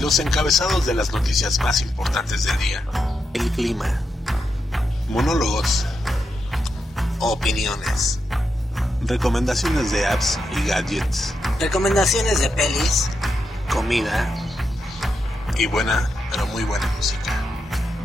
Los encabezados de las noticias más importantes del día. El clima. Monólogos. Opiniones. Recomendaciones de apps y gadgets. Recomendaciones de pelis. Comida. Y buena, pero muy buena música.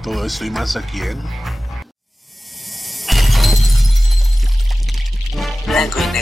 Todo esto y más aquí en Blanco y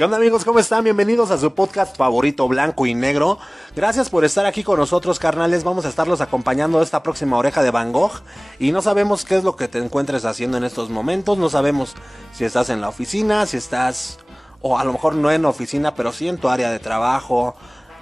¿Qué onda amigos? ¿Cómo están? Bienvenidos a su podcast favorito blanco y negro. Gracias por estar aquí con nosotros, carnales. Vamos a estarlos acompañando esta próxima oreja de Van Gogh. Y no sabemos qué es lo que te encuentres haciendo en estos momentos. No sabemos si estás en la oficina, si estás... O a lo mejor no en oficina, pero sí en tu área de trabajo.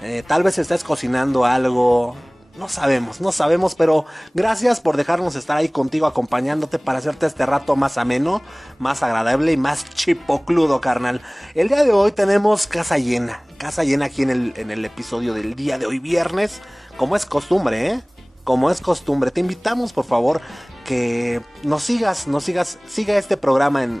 Eh, tal vez estés cocinando algo. No sabemos, no sabemos, pero gracias por dejarnos estar ahí contigo acompañándote para hacerte este rato más ameno, más agradable y más chipocludo, carnal. El día de hoy tenemos casa llena, casa llena aquí en el, en el episodio del día de hoy viernes, como es costumbre, ¿eh? Como es costumbre, te invitamos por favor que nos sigas, nos sigas, siga este programa en,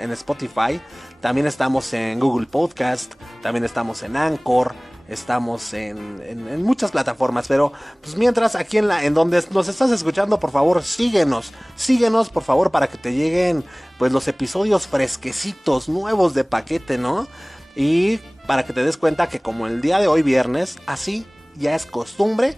en Spotify. También estamos en Google Podcast, también estamos en Anchor, Estamos en, en, muchas plataformas, pero pues mientras aquí en la en donde nos estás escuchando, por favor, síguenos, síguenos por favor para que te lleguen pues los episodios fresquecitos, nuevos de paquete, ¿no? Y para que te des cuenta que como el día de hoy viernes, así ya es costumbre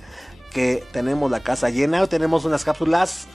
que tenemos la casa llena, tenemos unas cápsulas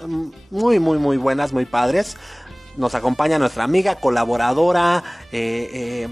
muy muy muy buenas, muy padres. Nos acompaña nuestra amiga colaboradora eh, eh,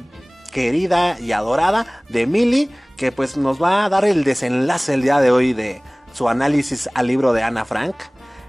querida y adorada de Mili, que pues nos va a dar el desenlace el día de hoy de su análisis al libro de Ana Frank.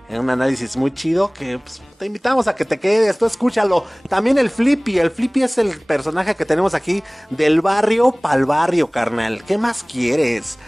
En un análisis muy chido que pues, te invitamos a que te quedes, tú escúchalo. También el Flippy, el Flippy es el personaje que tenemos aquí del barrio pa'l barrio, carnal. ¿Qué más quieres?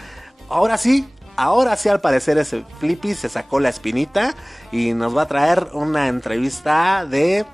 Ahora sí, ahora sí al parecer ese Flippy se sacó la espinita y nos va a traer una entrevista de...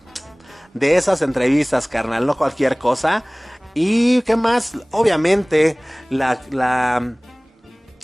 De esas entrevistas, carnal, no cualquier cosa. Y qué más, obviamente, la, la,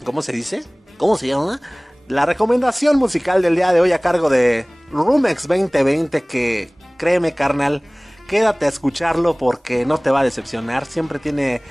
¿cómo se dice? ¿Cómo se llama? La recomendación musical del día de hoy a cargo de Rumex 2020 que créeme carnal, quédate a escucharlo porque no te va a decepcionar. Siempre tiene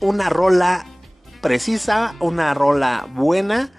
una rola precisa, una rola buena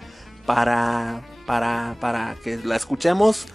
para, para, para que la escuchemos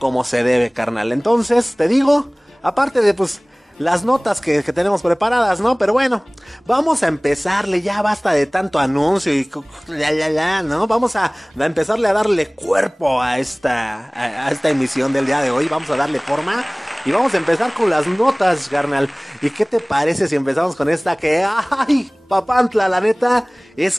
como se debe, carnal. Entonces, te digo, aparte de pues las notas que, que, tenemos preparadas, ¿no? Pero bueno, vamos a empezarle, ya basta de tanto anuncio y ya, ya, ya, ¿no? Vamos a, a, empezarle a darle cuerpo a esta, a, a, esta emisión del día de hoy, vamos a darle forma y vamos a empezar con las notas, carnal. ¿Y qué te parece si empezamos con esta que, ay, papantla, la neta, es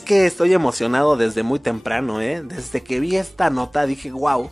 que estoy emocionado desde muy temprano, ¿eh? Desde que vi esta nota dije, wow,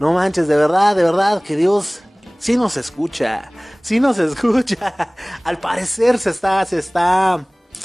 no manches, de verdad, de verdad, que Dios sí nos escucha, sí nos escucha. Al parecer se está, se está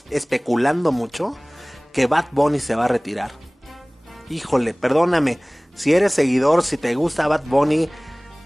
especulando mucho que Bad Bunny se va a retirar. Híjole, perdóname. Si eres seguidor, si te gusta Bad Bunny,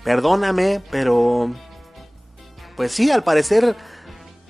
perdóname, pero... Pues sí, al parecer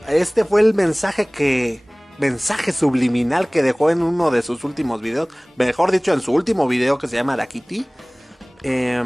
este fue el mensaje que... Mensaje subliminal que dejó en uno de sus últimos videos. Mejor dicho, en su último video que se llama Dakiti. Eh,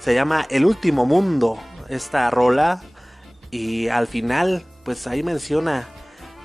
se llama El último mundo, esta rola. Y al final, pues ahí menciona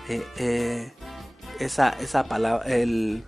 eh, eh, esa, esa palabra, el...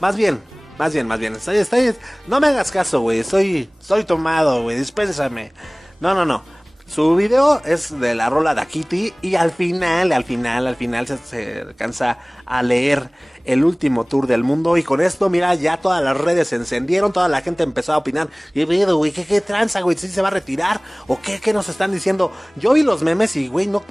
Más bien, más bien, más bien. Estoy, estoy, no me hagas caso, güey. Estoy, estoy tomado, güey. Dispénsame. No, no, no. Su video es de la rola de Kitty y al final, al final, al final se, se, alcanza a leer el último tour del mundo y con esto, mira, ya todas las redes se encendieron, toda la gente empezó a opinar. Y güey, ¿qué, qué tranza, güey? ¿Sí se va a retirar? ¿O qué, qué nos están diciendo? Yo vi los memes y, güey, no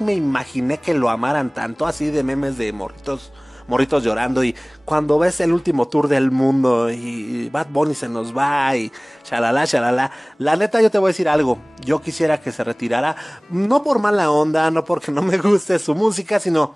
me imaginé que lo amaran tanto, así de memes de morritos morritos llorando y cuando ves el último tour del mundo y Bad Bunny se nos va y chalala, chalala, la neta yo te voy a decir algo, yo quisiera que se retirara, no por mala onda, no porque no me guste su música, sino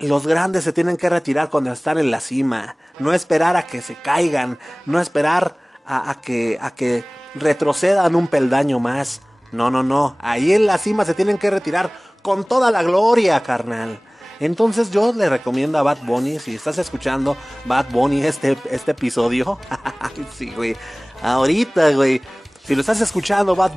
los grandes se tienen que retirar cuando están en la cima, no esperar a que se caigan, no esperar a, a que, a que retrocedan un peldaño más. No, no, no. Ahí en la cima se tienen que retirar con toda la gloria, carnal. Entonces yo le recomiendo a Bad Bunny, si estás escuchando Bad Bunny este, este episodio, sí, güey, ahorita, güey, Si lo estás escuchando, Bad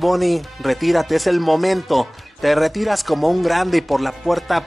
Bunny, retírate, es el momento. Te retiras como un grande y por la puerta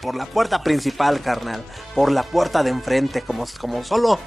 por la puerta principal, carnal, por la puerta de enfrente, como, como solo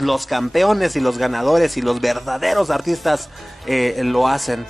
los campeones y los ganadores y los verdaderos artistas eh, lo hacen.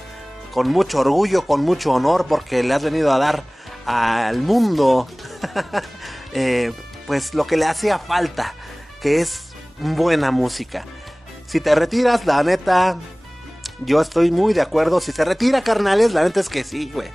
Con mucho orgullo, con mucho honor, porque le has venido a dar al mundo eh, pues lo que le hacía falta, que es buena música. Si te retiras, la neta, yo estoy muy de acuerdo. Si se retira, carnales, la neta es que sí, güey.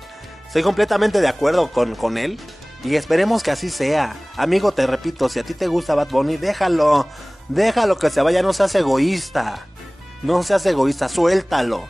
Estoy completamente de acuerdo con, con él. Y esperemos que así sea. Amigo, te repito, si a ti te gusta Bad Bunny, déjalo. Déjalo que se vaya, no seas egoísta. No seas egoísta, suéltalo.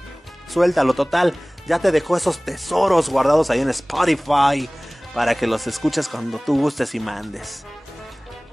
Suéltalo, total. Ya te dejó esos tesoros guardados ahí en Spotify para que los escuches cuando tú gustes y mandes.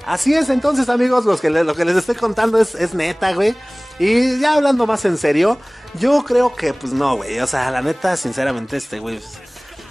Así es, entonces, amigos, los que lo que les estoy contando es, es neta, güey. Y ya hablando más en serio, yo creo que, pues no, güey. O sea, la neta, sinceramente, este güey pues,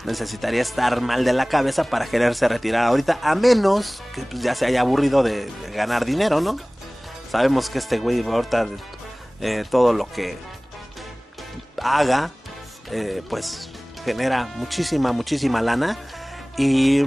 necesitaría estar mal de la cabeza para quererse retirar ahorita, a menos que pues, ya se haya aburrido de, ganar dinero, ¿no? Sabemos que este güey ahorita eh, todo lo que haga, eh, pues genera muchísima, muchísima lana. Y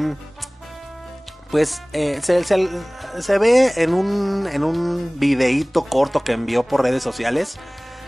pues eh, se, se, ve en un, en un videíto corto que envió por redes sociales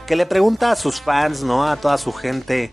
que le pregunta a sus fans, ¿no? A toda su gente,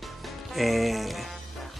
eh,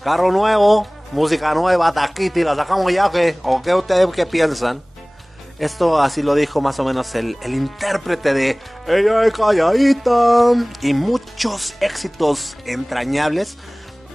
carro nuevo, música nueva, taquiti, la sacamos ya, que ¿O qué ustedes qué piensan? Esto así lo dijo más o menos el, el intérprete de Ella es calladita. Y muchos éxitos entrañables.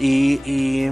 Y, y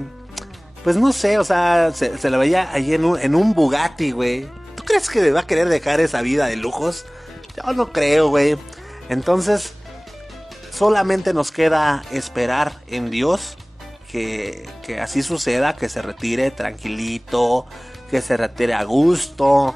pues no sé, o sea, se, se lo veía ahí en un, en un Bugatti, güey. ¿Tú crees que va a querer dejar esa vida de lujos? Yo no creo, güey. Entonces, solamente nos queda esperar en Dios que, que, así suceda, que se retire tranquilito, que se retire a gusto,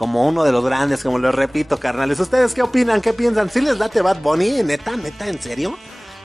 como uno de los grandes, como lo repito, carnales. ¿Ustedes qué opinan? ¿Qué piensan? ¿Si les late Bad Bunny? ¿Neta? ¿Neta? ¿En serio?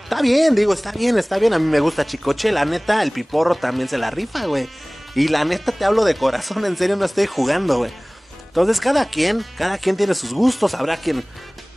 Está bien, digo, está bien, está bien. A mí me gusta Chicoche, la neta, el piporro también se la rifa, güey. Y la neta te hablo de corazón, en serio no estoy jugando, güey. Entonces cada quien, cada quien tiene sus gustos. Habrá quien,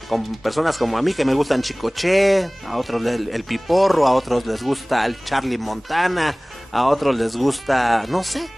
con personas como a mí que me gustan Chicoche, a otros el, el piporro, a otros les gusta el Charlie Montana, a otros les gusta, no sé,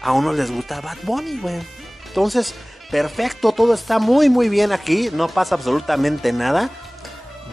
a unos les gusta Bad Bunny, güey. Entonces, perfecto, todo está muy muy bien aquí, no pasa absolutamente nada.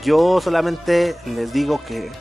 Yo solamente les digo que,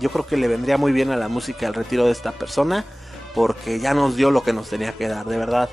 yo creo que le vendría muy bien a la música el retiro de esta persona. Porque ya nos dio lo que nos tenía que dar, de verdad.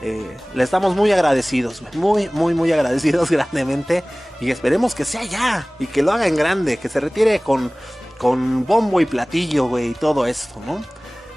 Eh, le estamos muy agradecidos, muy, muy, muy agradecidos grandemente. Y esperemos que sea ya y que lo haga en grande, que se retire con, con bombo y platillo, güey, y todo esto, ¿no?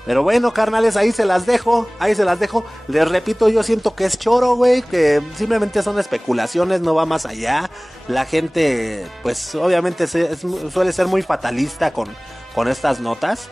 Pero bueno, carnales, ahí se las dejo, ahí se las dejo. Les repito, yo siento que es choro, güey, que simplemente son especulaciones, no va más allá. La gente, pues obviamente suele ser muy fatalista con, con estas notas.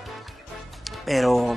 Pero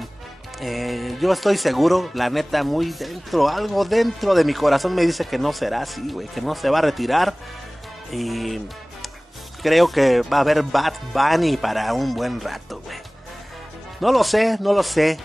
eh, yo estoy seguro, la neta, muy dentro, algo dentro de mi corazón me dice que no será así, güey, que no se va a retirar. Y creo que va a haber Bad Bunny para un buen rato, güey. No lo sé, no lo sé.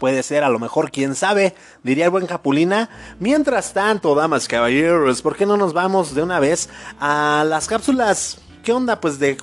Puede ser, a lo mejor, quién sabe, diría el buen Capulina. Mientras tanto, damas, caballeros, ¿por qué no nos vamos de una vez a las cápsulas? ¿Qué onda? Pues de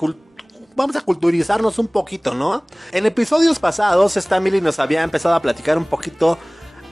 vamos a culturizarnos un poquito, ¿no? En episodios pasados, esta Milly nos había empezado a platicar un poquito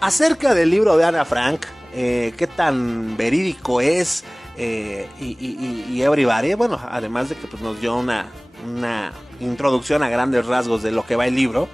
acerca del libro de Ana Frank, eh, qué tan verídico es eh, y, y, y. Bueno, además de que pues, nos dio una, una introducción a grandes rasgos de lo que va el libro.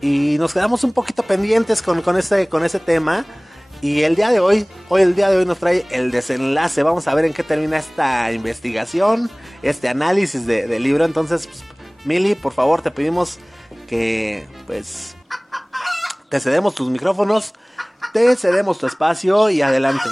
Y nos quedamos un poquito pendientes con, con, ese, con ese tema. Y el día de hoy, hoy el día de hoy nos trae el desenlace. Vamos a ver en qué termina esta investigación, este análisis del de libro. Entonces, pues, por favor, te pedimos que pues te cedemos tus micrófonos, te cedemos tu espacio y adelante.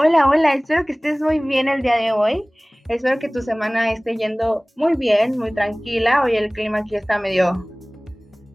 Hola, hola, espero que estés muy bien el día de hoy. Espero que tu semana esté yendo muy bien, muy tranquila. Hoy el clima aquí está medio,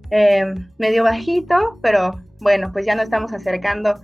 eh, medio bajito, pero bueno, pues ya nos estamos acercando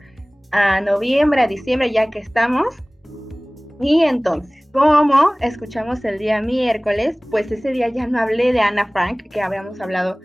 a noviembre, a diciembre, ya que estamos. Y entonces, como escuchamos el día miércoles, pues ese día ya no hablé de Ana Frank, que habíamos hablado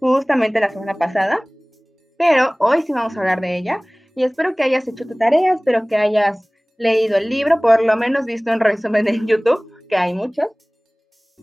justamente la semana pasada, pero hoy sí vamos a hablar de ella y espero que hayas hecho tu tarea, espero que hayas leído el libro, por lo menos visto un resumen en YouTube, que hay muchos.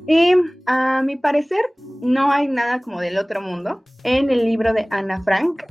Y a mi parecer no hay nada como del otro mundo en el libro de Ana Frank.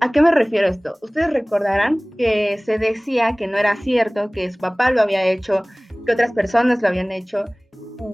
¿A qué me refiero esto? Ustedes recordarán que se decía que no era cierto, que su papá lo había hecho, que otras personas lo habían hecho.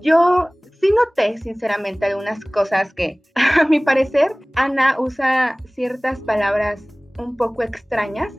Yo sí noté, sinceramente, algunas cosas que, a mi parecer, Ana usa ciertas palabras un poco extrañas.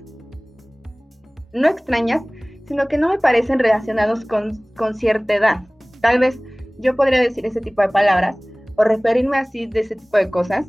No extrañas, sino que no me parecen relacionados con, con cierta edad. Tal vez yo podría decir ese tipo de palabras o referirme así de ese tipo de cosas,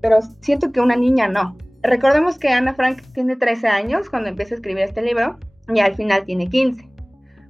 pero siento que una niña no. Recordemos que Ana Frank tiene 13 años cuando empieza a escribir este libro y al final tiene 15.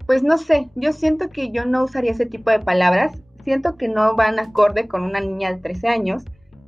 Pues no sé, yo siento que yo no usaría ese tipo de palabras, siento que no van acorde con una niña de 13 años.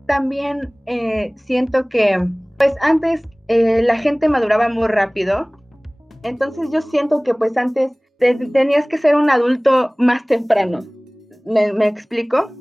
También eh, siento que, pues antes eh, la gente maduraba muy rápido, entonces yo siento que pues antes tenías que ser un adulto más temprano. ¿Me, ¿Me, explico?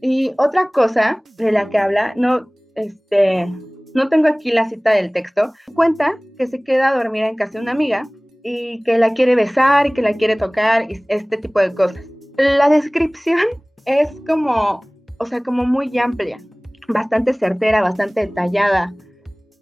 Y otra cosa de la que habla, no, este, no tengo aquí la cita del texto, cuenta que se queda a dormir en casa de una amiga y que la quiere besar y que la quiere tocar y este tipo de cosas. La descripción es como, o sea, como muy amplia, bastante certera, bastante detallada.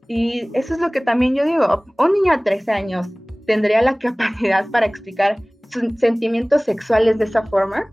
Y eso es lo que también yo digo, un niño de 13 años tendría la capacidad para explicar sus sentimientos sexuales de esa forma.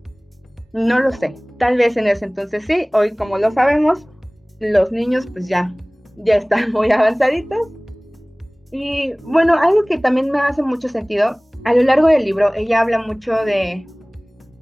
No lo sé. Tal vez en ese entonces sí. Hoy como lo sabemos, los niños pues ya, ya están muy avanzaditos. Y bueno, algo que también me hace mucho sentido, a lo largo del libro ella habla mucho de,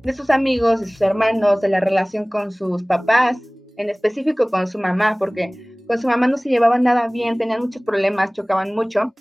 de sus amigos, de sus hermanos, de la relación con sus papás, en específico con su mamá, porque con su mamá no se llevaban nada bien, tenían muchos problemas, chocaban mucho.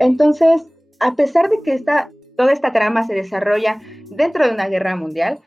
Entonces, a pesar de que esta, toda esta trama se desarrolla dentro de una guerra mundial,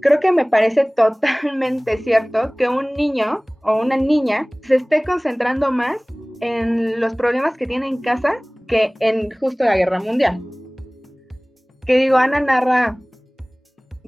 creo que me parece totalmente cierto que un niño o una niña se esté concentrando más en los problemas que tiene en casa que en justo la guerra mundial. Que digo, Ana narra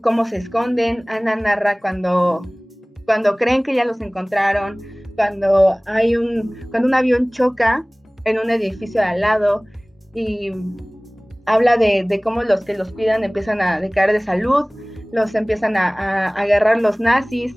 cómo se esconden, Ana narra cuando, cuando creen que ya los encontraron, cuando hay un, cuando un avión choca en un edificio de al lado y habla de, cómo los que los cuidan empiezan a decaer de salud, los empiezan a, agarrar los nazis.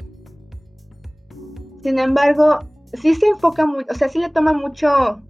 Sin embargo, sí se enfoca mucho, o sea, sí le toma mucho,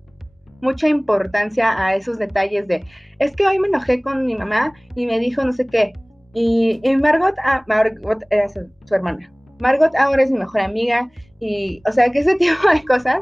mucha importancia a esos detalles de, es que hoy me enojé con mi mamá y me dijo no sé qué. Y, y Margot, ah, Margot era su, su, hermana. Margot ahora es mi mejor amiga y, o sea, que ese tipo de cosas,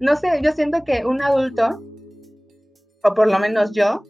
no sé, yo siento que un adulto, o por lo menos yo,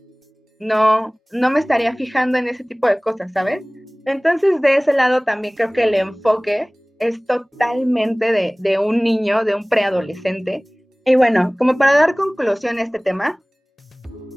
no, no me estaría fijando en ese tipo de cosas, ¿sabes? Entonces, de ese lado también creo que el enfoque es totalmente de, de un niño, de un preadolescente. Y bueno, como para dar conclusión a este tema,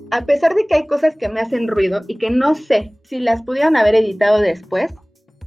a pesar de que hay cosas que me hacen ruido y que no sé si las pudieron haber editado después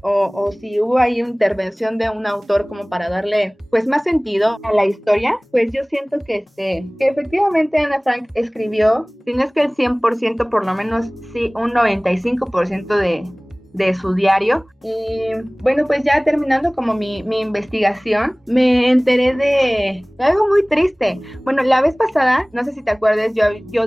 o, si hubo ahí intervención de un autor como para darle pues más sentido a la historia, pues yo siento que, este, que efectivamente Ana Frank escribió, si no es que el 100%, por lo menos sí un 95% de, de su diario. Y bueno, pues ya terminando como mi, mi, investigación, me enteré de algo muy triste. Bueno, la vez pasada, no sé si te acuerdas, yo, yo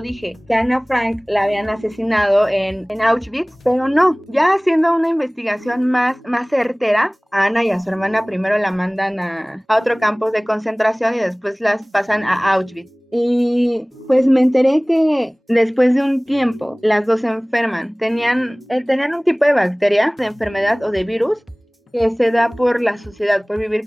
dije que Ana Frank la habían asesinado en, en Auschwitz, pero no, ya haciendo una investigación más, más certera, Ana y a su hermana primero la mandan a, a otro campo de concentración y después las pasan a Auschwitz. Y pues me enteré que después de un tiempo las dos se enferman. Tenían, eh, tenían un tipo de bacteria, de enfermedad o de virus que se da por la sociedad, por vivir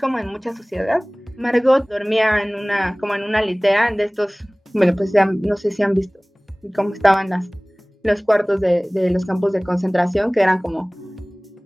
como en mucha sociedad. Margot dormía en una, como en una litera de estos, bueno, pues no sé si han visto cómo estaban las, los cuartos de los campos de concentración, que eran como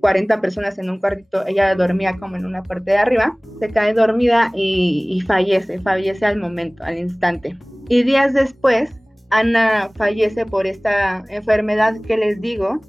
40 personas en un cuartito, ella dormía como en una parte de arriba, se cae dormida y, y, fallece, fallece al momento, al instante. Y días después, Ana fallece por esta enfermedad que les digo,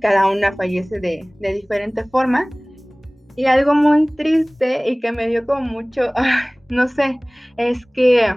cada una fallece de, de diferente forma. Y algo muy triste y que me dio como mucho, no sé, es que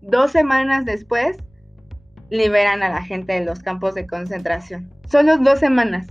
dos semanas después, liberan a la gente de los campos de concentración. Solo dos semanas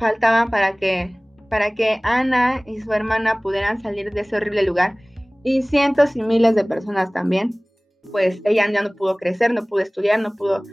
faltaban para que, para que Ana y su hermana pudieran salir de ese horrible lugar y cientos y miles de personas también. Pues ella ya no pudo crecer, no pudo estudiar, no pudo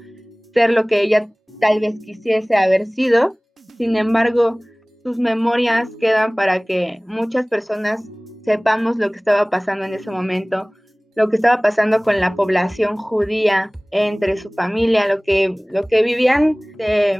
ser lo que ella tal vez quisiese haber sido. Sin embargo, sus memorias quedan para que muchas personas sepamos lo que estaba pasando en ese momento, lo que estaba pasando con la población judía entre su familia, lo que, lo que vivían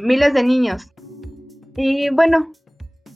miles de niños. Y bueno,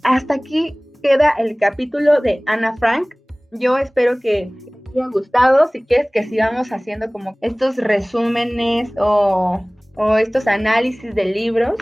hasta aquí queda el capítulo de Ana Frank. Yo espero que te haya gustado. Si quieres que sigamos haciendo como estos resúmenes o, o estos análisis de libros,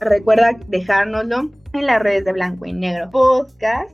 recuerda dejárnoslo en las redes de Blanco y Negro Podcast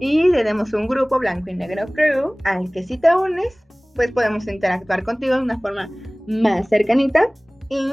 y tenemos un grupo Blanco y Negro Crew al que si te unes, pues podemos interactuar contigo de una forma más cercanita. Y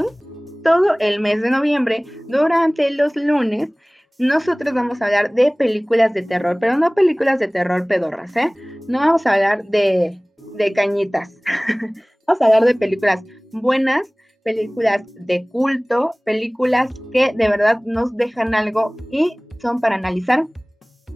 todo el mes de noviembre, durante los lunes, nosotros vamos a hablar de películas de terror, pero no películas de terror pedorras, ¿eh? No vamos a hablar de, de cañitas. vamos a hablar de películas buenas, películas de culto, películas que de verdad nos dejan algo y son para analizar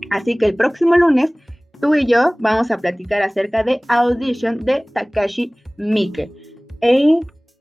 Así que el próximo lunes tú y yo vamos a platicar acerca de Audition de Takashi Miike.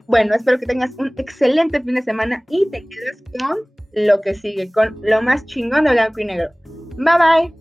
Bueno, espero que tengas un excelente fin de semana y te quedes con lo que sigue, con lo más chingón de blanco y negro. Bye bye.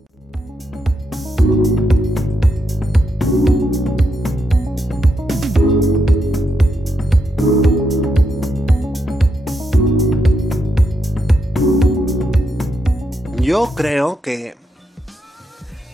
Yo creo que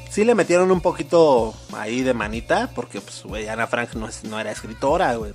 sí le metieron un poquito ahí de manita, porque pues, güey, Ana Frank no, no era escritora, güey.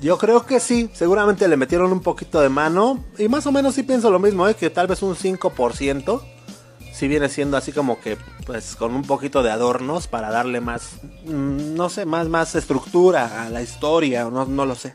Yo creo que sí, seguramente le metieron un poquito de mano. Y más o menos sí pienso lo mismo, ¿eh? que tal vez un 5%. Si viene siendo así como que, pues, con un poquito de adornos para darle más, mm, no sé, más, más estructura a la historia, no, no lo sé.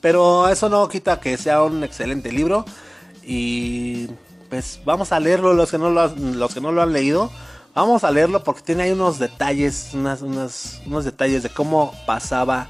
Pero eso no quita que sea un excelente libro. Y pues vamos a leerlo los que no lo, los que no lo han leído. Vamos a leerlo porque tiene ahí unos detalles, unas, unos detalles de cómo pasaba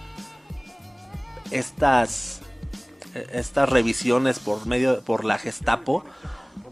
estas, estas revisiones por medio, por la Gestapo,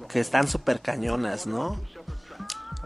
que están súper cañonas, ¿no?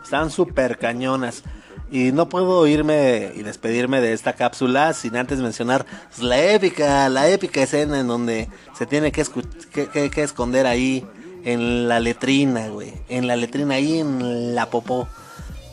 Están súper cañonas. Y no puedo irme y despedirme de esta cápsula sin antes mencionar la épica, la épica escena en donde se tiene que, que, que esconder ahí en la letrina, güey. En la letrina ahí en la popó.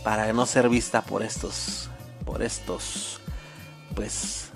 Para no ser vista por estos. Por estos. Pues.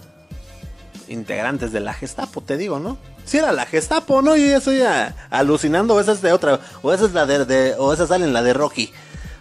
Integrantes de la Gestapo, te digo, ¿no? Si era la Gestapo, ¿no? Yo ya estoy alucinando. O esa es de otra. O esa es la de. O esa sale en la de Rocky.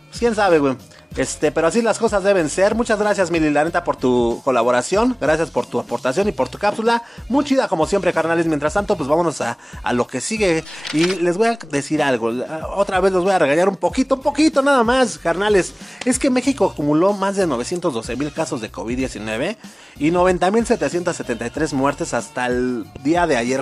Pues quién sabe, güey. Este, pero así las cosas deben ser. Muchas gracias, Mili, la neta, por tu colaboración. Gracias por tu aportación y por tu cápsula. Muy chida, como siempre, carnales. Mientras tanto, pues vámonos a, a lo que sigue. Y les voy a decir algo. Otra vez los voy a regañar un poquito, un poquito nada más, carnales. Es que México acumuló más de 912 mil casos de COVID-19 y 90 mil 773 muertes hasta el día de ayer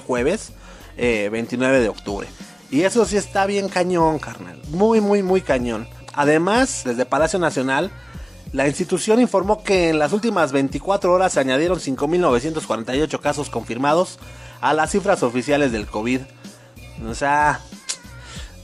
jueves, 29 eh, de octubre. Y eso sí está bien cañón, carnal. Muy, muy, muy cañón. Además, desde Palacio Nacional, la institución informó que en las últimas 24 horas se añadieron 5.948 casos confirmados a las cifras oficiales del COVID. O sea,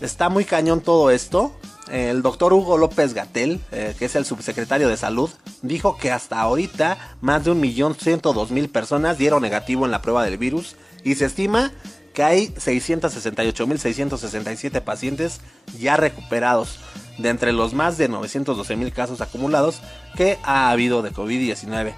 está muy cañón todo esto. El doctor Hugo López Gatel, eh, que es el subsecretario de salud, dijo que hasta ahorita más de 1.102.000 personas dieron negativo en la prueba del virus y se estima que hay 668.667 pacientes ya recuperados de entre los más de 912 mil casos acumulados que ha habido de COVID-19.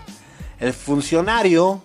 El funcionario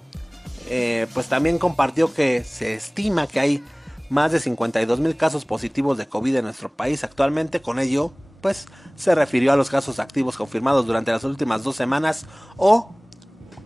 eh, pues también compartió que se estima que hay más de 52 mil casos positivos de COVID en nuestro país actualmente. Con ello, pues se refirió a los casos activos confirmados durante las últimas dos semanas o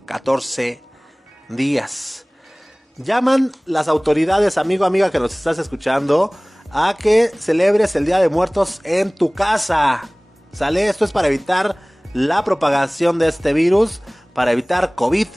14 días. Llaman las autoridades, amigo, amiga que nos estás escuchando, a que celebres el Día de Muertos en tu casa. ¿Sale? Esto es para evitar la propagación de este virus, para evitar COVID.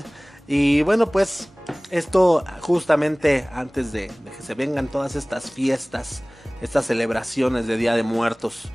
Y bueno, pues esto justamente antes de, que se vengan todas estas fiestas, estas celebraciones de Día de Muertos.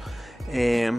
Eh,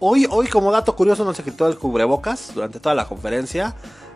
Hoy, hoy como dato curioso no se quitó el cubrebocas durante toda la conferencia.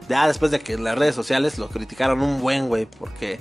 Ya después de que en las redes sociales lo criticaron un buen, güey, porque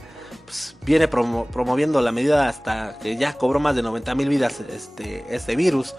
pues, viene promoviendo la medida hasta que ya cobró más de 90 mil vidas este, este virus.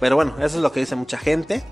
Pero bueno, eso es lo que dice mucha gente.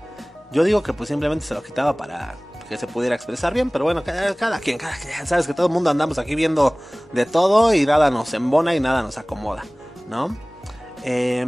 Yo digo que pues simplemente se lo quitaba para que se pudiera expresar bien, pero bueno, cada, quien, cada quien, sabes que todo el mundo andamos aquí viendo de todo y nada nos embona y nada nos acomoda, ¿no? Eh,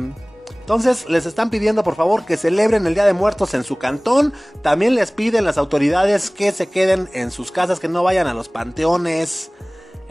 entonces les están pidiendo por favor que celebren el Día de Muertos en su cantón. También les piden las autoridades que se queden en sus casas, que no vayan a los panteones,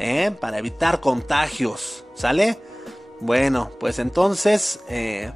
¿eh? para evitar contagios. ¿Sale? Bueno, pues entonces... Eh,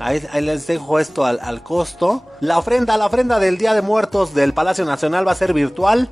ahí, les dejo esto al, costo. La ofrenda, la ofrenda del Día de Muertos del Palacio Nacional va a ser virtual.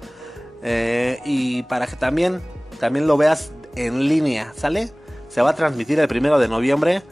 Eh, y para que también, también lo veas en línea, ¿sale? Se va a transmitir el primero de noviembre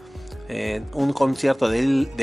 un concierto de,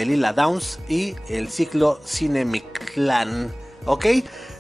Lila Downs y el ciclo Cinemiclan. ¿Ok?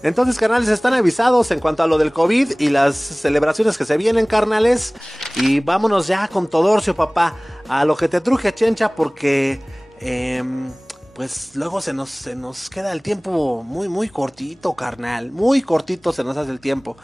Entonces, carnales, están avisados en cuanto a lo del COVID y las celebraciones que se vienen, carnales. Y vámonos ya con Todorcio, papá, a lo que te truje, chencha, porque... Em, pues luego se nos, se nos queda el tiempo muy, muy cortito, carnal. Muy cortito se nos hace el tiempo.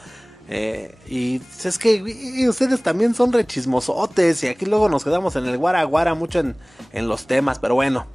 Eh, y es que ustedes también son rechismosotes y aquí luego nos quedamos en el guara guara mucho en, en los temas, pero bueno.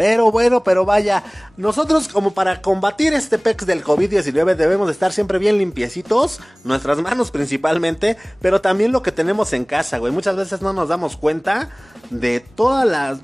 Pero bueno, pero vaya, nosotros como para combatir este pex del COVID-19 debemos estar siempre bien limpiecitos, nuestras manos principalmente, pero también lo que tenemos en casa, güey. Muchas veces no nos damos cuenta de todas las,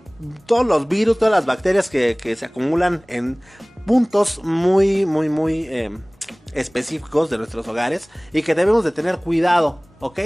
todos los virus, todas las bacterias que, que se acumulan en puntos muy, muy, muy... Eh, específicos de nuestros hogares y que debemos de tener cuidado, ¿ok?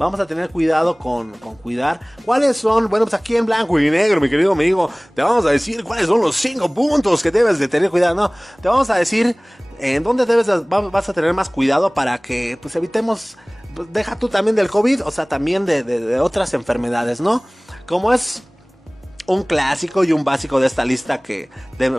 Vamos a tener cuidado con, cuidar. ¿Cuáles son? Bueno, pues aquí en blanco y negro, mi querido amigo, te vamos a decir cuáles son los cinco puntos que debes de tener cuidado. No, te vamos a decir en dónde debes vas a tener más cuidado para que pues evitemos, pues, deja tú también del COVID, o sea, también de, de otras enfermedades, ¿no? Como es un clásico y un básico de esta lista que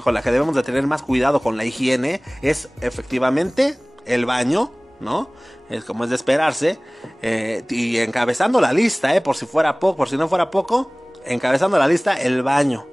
con la que debemos de tener más cuidado con la higiene es efectivamente el baño, ¿no? Es como es de esperarse. Eh, y encabezando la lista, ¿eh? Por si fuera poco, por si no fuera poco, encabezando la lista, el baño.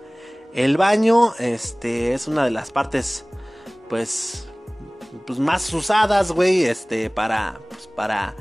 El baño, este, es una de las partes, pues, pues más usadas, güey, este, para, pues, para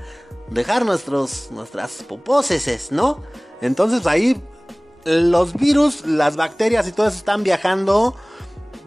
dejar nuestros, nuestras popóseses, ¿no? Entonces ahí los virus, las bacterias y todo eso están viajando.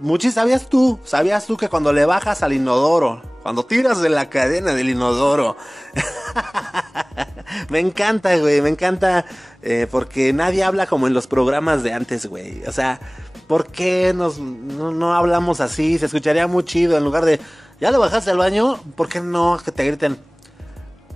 Muchis, ¿sabías tú? ¿Sabías tú que cuando le bajas al inodoro, cuando tiras de la cadena del inodoro? me encanta, güey, me encanta eh, porque nadie habla como en los programas de antes, güey. O sea, ¿por qué nos, no, hablamos así? Se escucharía muy chido en lugar de, ¿ya le bajaste al baño? ¿Por qué no que te griten?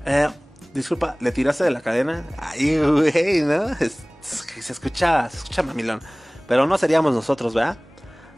Eh, disculpa, ¿le tiraste de la cadena? Ay, güey, ¿no? se escucha, se escucha mamilón. Pero no seríamos nosotros, ¿verdad?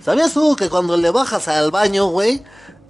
¿Sabías tú que cuando le bajas al baño, güey,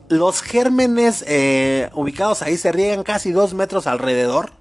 los gérmenes eh, ubicados ahí se riegan casi dos metros alrededor?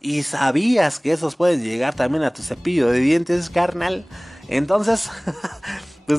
Y sabías que esos pueden llegar también a tu cepillo de dientes, carnal. Entonces, pues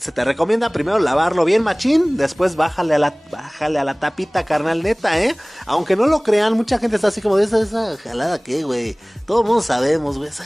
se te recomienda primero lavarlo bien machín, después bájale a la, bájale a la tapita, carnal, neta, ¿eh? Aunque no lo crean, mucha gente está así como de esa, esa jalada que, güey. Todo el mundo sabemos, güey. Es,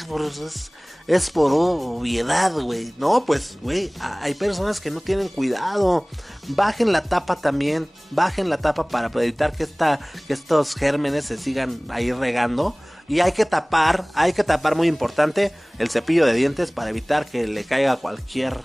es por obviedad, güey. No, pues, güey, hay personas que no tienen cuidado. Bajen la tapa también, bajen la tapa para evitar que, esta, que estos gérmenes se sigan ahí regando. Y hay que tapar, hay que tapar muy importante el cepillo de dientes para evitar que le caiga cualquier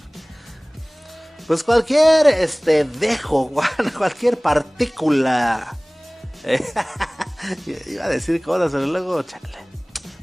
pues cualquier este dejo, cualquier partícula. Iba a decir cosas, pero luego, chale.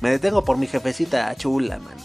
Me detengo por mi jefecita chula, mano.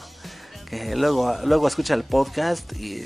Que luego, luego escucha el podcast y,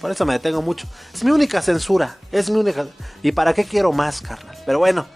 por eso me detengo mucho. Es mi única censura, es mi única. ¿Y para qué quiero más, carnal? Pero bueno,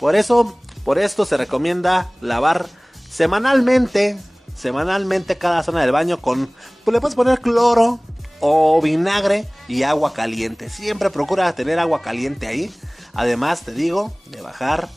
por eso, por esto se recomienda lavar semanalmente, semanalmente cada zona del baño con, pues le puedes poner cloro, o vinagre y agua caliente. Siempre procura tener agua caliente ahí. Además, te digo, de bajar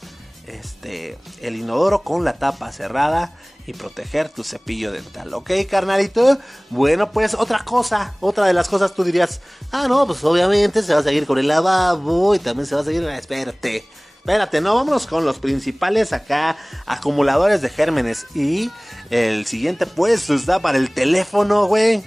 este el inodoro con la tapa cerrada y proteger tu cepillo dental. ¿Ok, carnalito? Bueno, pues otra cosa, otra de las cosas tú dirías, ah, no, pues obviamente se va a seguir con el lavabo y también se va a seguir, espérate. Espérate, no, vámonos con los principales acá acumuladores de gérmenes. Y el siguiente puesto está para el teléfono, güey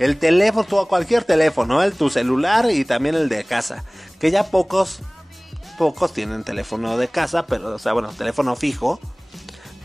el teléfono, cualquier teléfono, el tu celular y también el de casa. Que ya pocos, pocos tienen teléfono de casa, pero, o sea, bueno, teléfono fijo.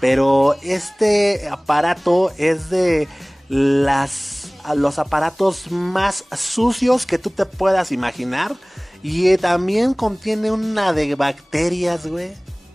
Pero este aparato es de las los aparatos más sucios que tú te puedas imaginar. Y eh, también contiene una de bacterias, güey.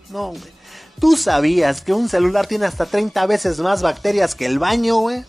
No, güey. ¿Tú sabías que un celular tiene hasta 30 veces más bacterias que el baño, güey?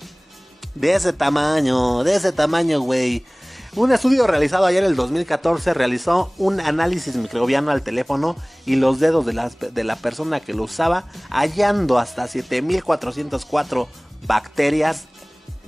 De ese tamaño, de ese tamaño, güey. Un estudio realizado ayer en el 2014 realizó un análisis microbiano al teléfono y los dedos de la, de la persona que lo usaba, hallando hasta 7404 bacterias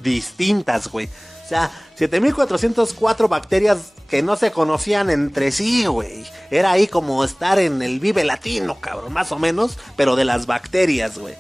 distintas, güey. O sea, 7404 bacterias que no se conocían entre sí, güey. Era ahí como estar en el Vive Latino, cabrón, más o menos, pero de las bacterias, güey.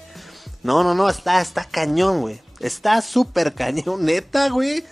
No, no, no, está, está cañón, güey. Está súper cañón, neta, güey.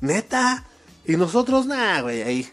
Neta. Y nosotros, nada, güey, ahí.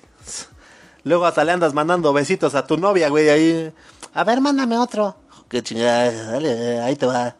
Luego hasta le andas mandando besitos a tu novia, güey, ahí. A ver, mándame otro. Qué chingada, dale, ahí te va.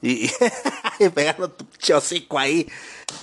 Y, y pegando tu chocico ahí.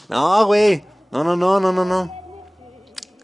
No, güey. No, no, no, no, no, no.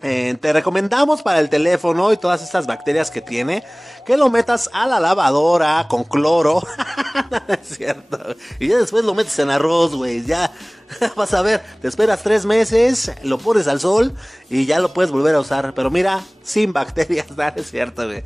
Eh, te recomendamos para el teléfono y todas estas bacterias que tiene que lo metas a la lavadora con cloro. es cierto. Y ya después lo metes en arroz, güey. Ya vas a ver, te esperas tres meses, lo pones al sol y ya lo puedes volver a usar. Pero mira, sin bacterias, ¿no? es cierto, güey.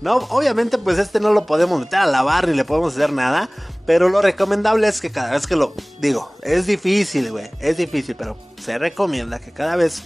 No, obviamente pues este no lo podemos meter a lavar ni le podemos hacer nada. Pero lo recomendable es que cada vez que lo... Digo, es difícil, güey. Es difícil, pero se recomienda que cada vez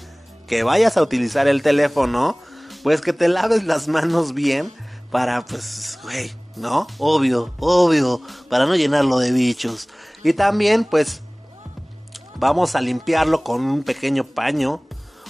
que vayas a utilizar el teléfono, pues que te laves las manos bien para, pues, güey, ¿no? Obvio, obvio, para no llenarlo de bichos. Y también, pues, vamos a limpiarlo con un pequeño paño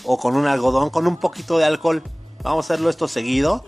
o con un algodón, con un poquito de alcohol. Vamos a hacerlo esto seguido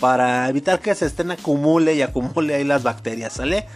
para evitar que se estén acumule y acumule ahí las bacterias, ¿sale?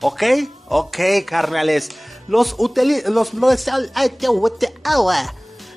¿Ok? Ok, carnales. Los utensilios... Los,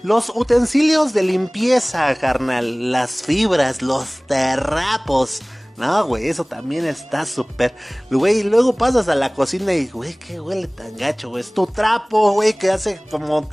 los, utensilios de limpieza, carnal. Las fibras, los terrapos. No, güey, eso también está súper. Güey, luego pasas a la cocina y, güey, qué huele tan gacho, güey. Es tu trapo, güey, que hace como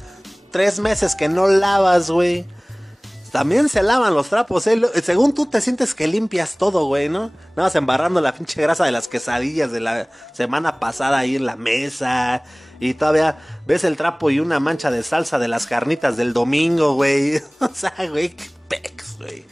tres meses que no lavas, güey. También se lavan los trapos, ¿eh? Según tú te sientes que limpias todo, güey, ¿no? Nada más embarrando la pinche grasa de las quesadillas de la semana pasada ahí en la mesa. Y todavía ves el trapo y una mancha de salsa de las carnitas del domingo, güey. o sea, güey, qué pex, güey.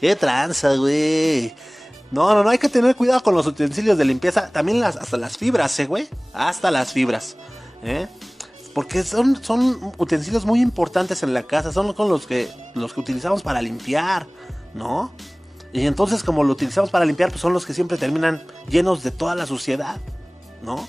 Qué tranza, güey. No, no, no, hay que tener cuidado con los utensilios de limpieza. También las, hasta las fibras, ¿eh, güey? Hasta las fibras, ¿eh? Porque son, son utensilios muy importantes en la casa. Son con los que, los que utilizamos para limpiar, ¿no? Y entonces como lo utilizamos para limpiar, pues son los que siempre terminan llenos de toda la suciedad, ¿no?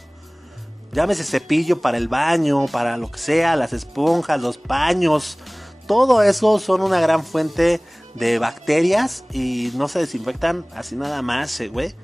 Llámese cepillo para el baño, para lo que sea, las esponjas, los paños. Todo eso son una gran fuente de bacterias y no se desinfectan así nada más, eh, güey.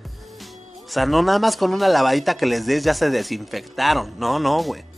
O sea, no nada más con una lavadita que les des ya se desinfectaron. No, no, güey.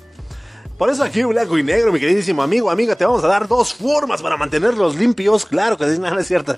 Por eso aquí blanco y negro, mi queridísimo amigo, amiga, te vamos a dar dos formas para mantenerlos limpios. Claro que sí, no, no es cierto.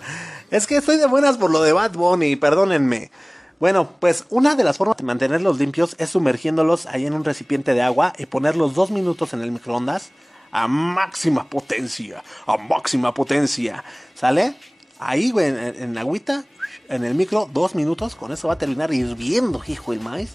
Es que estoy de buenas por lo de Bad Bunny, perdónenme. Bueno, pues una de las formas de mantenerlos limpios es sumergiéndolos ahí en un recipiente de agua y ponerlos dos minutos en el microondas a máxima potencia, a máxima potencia. ¿Sale? Ahí, güey, en, en agüita, en el micro, dos minutos, con eso va a terminar hirviendo, hijo el maíz.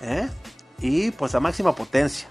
¿eh? Y pues a máxima potencia.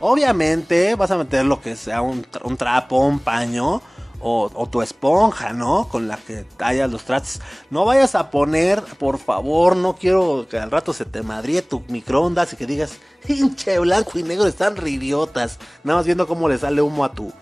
Obviamente vas a meter lo que sea un, trapo, un paño o, tu esponja, ¿no? Con la que tallas los trastes. No vayas a poner, por favor, no quiero que al rato se te madrie tu microondas y que digas, hinche blanco y negro, están ridiotas. Nada más viendo cómo le sale humo a tu,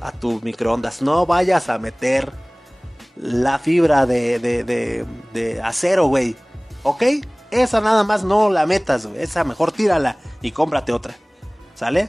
a tu microondas. No vayas a meter la fibra de, de, de, de acero, güey. ¿Ok? Esa nada más no la metas, güey. Esa mejor tírala y cómprate otra. ¿Sale?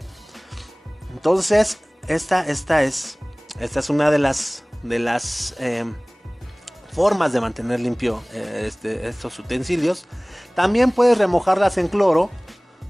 Entonces, esta, esta es. Esta es una de las. De las eh, formas de mantener limpio eh, este, estos utensilios. También puedes remojarlas en cloro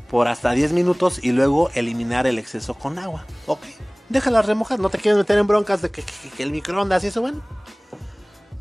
por hasta 10 minutos y luego eliminar el exceso con agua. Ok. Déjalas remojar. No te quieres meter en broncas de que, el microondas y eso, bueno.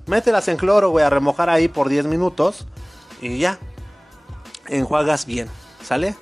Mételas en cloro, güey, a remojar ahí por 10 minutos. Y ya, enjuagas bien, ¿sale?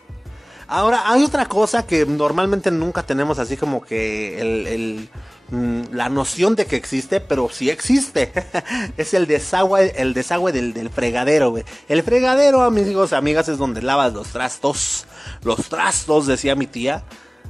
Ahora, hay otra cosa que normalmente nunca tenemos así como que el, mm, la noción de que existe, pero sí existe. es el desagüe, el desagüe del, del fregadero. El fregadero, amigos, amigas, es donde lavas los trastos. Los trastos, decía mi tía.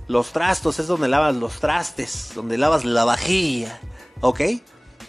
Los trastos es donde lavas los trastes, donde lavas la vajilla, ¿ok?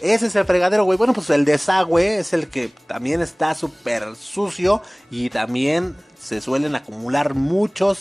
Ese es el fregadero, güey. Bueno, pues el desagüe es el que también está súper sucio y también se suelen acumular muchos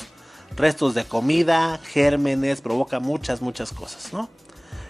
restos de comida, gérmenes, provoca muchas, muchas cosas, ¿no?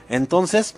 Entonces,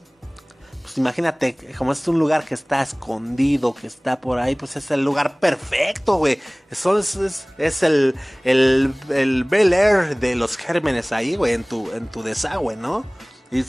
pues imagínate, como es un lugar que está escondido, que está por ahí, pues es el lugar perfecto, güey. Eso es, es, el, el, el Bel Air de los gérmenes ahí, güey, en tu, en tu desagüe, ¿no? Y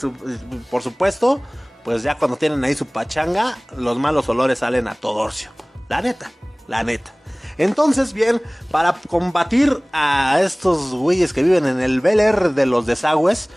por supuesto, pues ya cuando tienen ahí su pachanga, los malos olores salen a todo orcio. La neta, la neta. Entonces, bien, para combatir a estos güeyes que viven en el Bel Air de los desagües,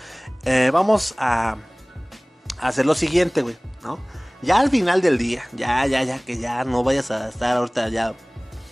eh, vamos a hacer lo siguiente, güey, ¿no? Ya al final del día, ya, ya, ya, que ya no vayas a estar ahorita ya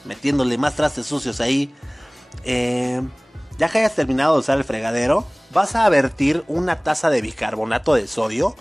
metiéndole más trastes sucios ahí. Eh, ya que hayas terminado de usar el fregadero, vas a vertir una taza de bicarbonato de sodio.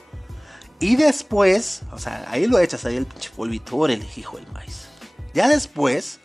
Y después, o sea, ahí lo echas ahí el pinche polvito, el hijo del maíz. Ya después,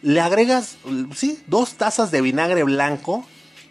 le agregas, sí, dos tazas de vinagre blanco.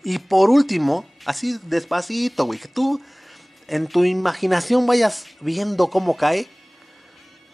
Y por último, así despacito, güey, que tú en tu imaginación vayas viendo cómo cae.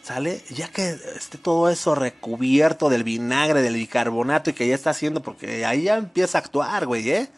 ¿Sale? Ya que esté todo eso recubierto del vinagre, del bicarbonato y que ya está haciendo, porque ahí ya empieza a actuar, güey, ¿eh?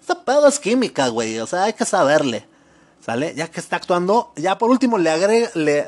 Esta pedo es química, güey, o sea, hay que saberle. ¿Sale? Ya que está actuando, ya por último le agrega, le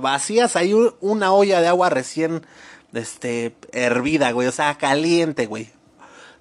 vacías ahí una olla de agua recién, este, hervida, güey, o sea, caliente, güey.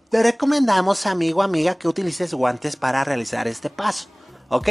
Te recomendamos, amigo, amiga, que utilices guantes para realizar este paso, ¿ok?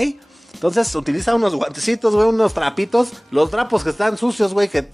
Entonces utiliza unos guantecitos, güey, unos trapitos. Los trapos que están sucios, güey, que...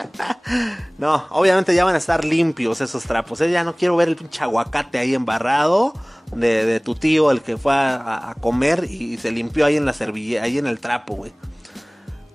no, obviamente ya van a estar limpios esos trapos. ¿eh? Ya no quiero ver el pinche aguacate ahí embarrado de, tu tío, el que fue a, comer y, se limpió ahí en la servilleta, ahí en el trapo, güey.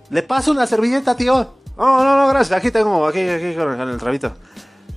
Le paso una servilleta, tío. No, no, no, gracias. Aquí tengo, aquí, aquí con el trapito.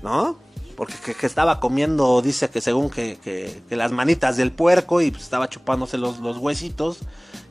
¿No? Porque que, estaba comiendo, dice que según que, las manitas del puerco y pues estaba chupándose los, los huesitos.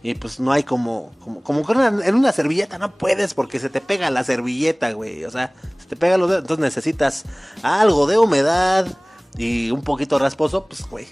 Y pues no hay como, como, como que en una servilleta no puedes porque se te pega la servilleta, güey. O sea, se te pega los dedos. Entonces necesitas algo de humedad y un poquito rasposo, pues, güey.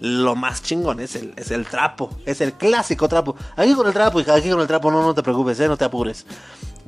Lo más chingón es el, es el trapo. Es el clásico trapo. Aquí con el trapo, hija, aquí con el trapo, no, no te preocupes, eh, no te apures.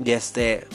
Y este.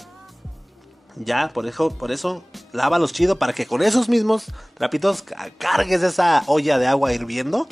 Ya, por eso, por eso, lávalos chido para que con esos mismos trapitos cargues esa olla de agua hirviendo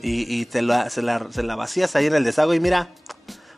y, te la, se, la, vacías ahí en el desagüe y mira,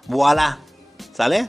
voilà, ¿sale?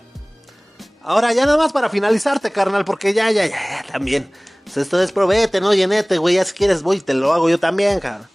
Ahora ya nada más para finalizarte, carnal, porque ya, ya, ya, ya también. Pues esto es probete, no llenete, güey, ya si quieres voy te lo hago yo también, carnal.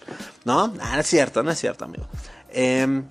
¿No? Ah, no es cierto, no es cierto, amigo. Em,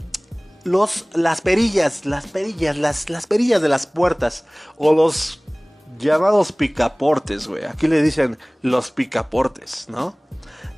los, las perillas, las perillas, las, las perillas de las puertas o los llamados picaportes, güey. Aquí le dicen los picaportes, ¿no?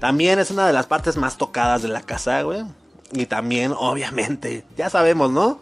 También es una de las partes más tocadas de la casa, güey. Y también, obviamente, ya sabemos, ¿no?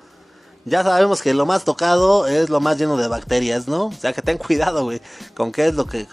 Ya sabemos que lo más tocado es lo más lleno de bacterias, ¿no? O sea que ten cuidado, güey, con qué es lo que,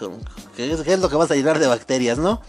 qué es, lo que vas a llenar de bacterias, ¿no?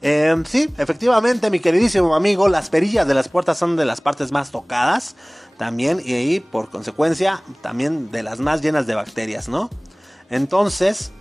Em, sí, efectivamente, mi queridísimo amigo, las perillas de las puertas son de las partes más tocadas también y ahí, por consecuencia, también de las más llenas de bacterias, ¿no? Entonces,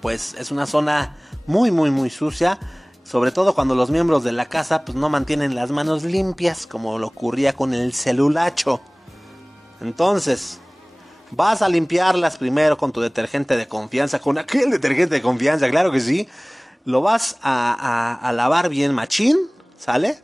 pues es una zona muy, muy, muy sucia sobre todo cuando los miembros de la casa pues no mantienen las manos limpias como lo ocurría con el celulacho. Entonces, vas a limpiarlas primero con tu detergente de confianza, con aquel detergente de confianza, claro que sí. Lo vas a, lavar bien machín, ¿sale?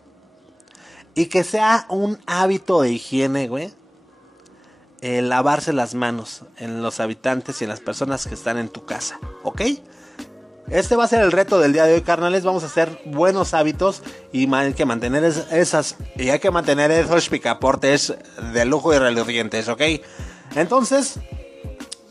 Y que sea un hábito de higiene, güey. Lavarse las manos en los habitantes y en las personas que están en tu casa, ¿ok? Este va a ser el reto del día de hoy, carnales. Vamos a hacer buenos hábitos y hay que mantener esas y hay que mantener esos picaportes de lujo y relucientes, ¿ok? Entonces,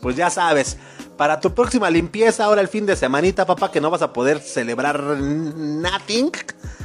pues ya sabes, para tu próxima limpieza ahora el fin de semanita, papá, que no vas a poder celebrar nothing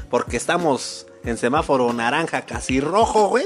porque estamos en semáforo naranja casi rojo, güey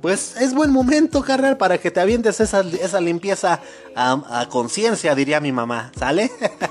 pues es buen momento, carnal, para que te avientes esa, esa limpieza a, conciencia, diría mi mamá, ¿sale?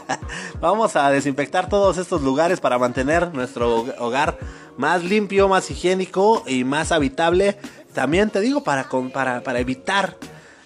Vamos a desinfectar todos estos lugares para mantener nuestro hogar más limpio, más higiénico y más habitable. También te digo para, para, para evitar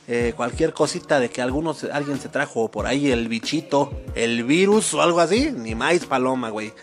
eh, cualquier cosita de que algunos, alguien se trajo por ahí el bichito, el virus o algo así. Ni más paloma, güey.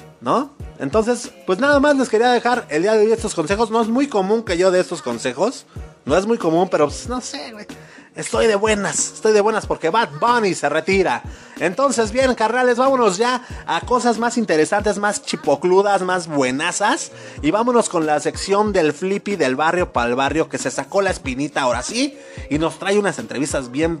¿No? Entonces, pues nada más les quería dejar el día de hoy estos consejos. No es muy común que yo dé estos consejos. No es muy común, pero pues, no sé, güey. Estoy de buenas, estoy de buenas porque Bad Bunny se retira. Entonces, bien, carnales, vámonos ya a cosas más interesantes, más chipocludas, más buenasas. Y vámonos con la sección del Flippy del barrio para el barrio que se sacó la espinita ahora sí. Y nos trae unas entrevistas bien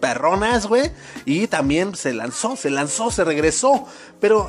perronas, güey. Y también se lanzó, se lanzó, se regresó. Pero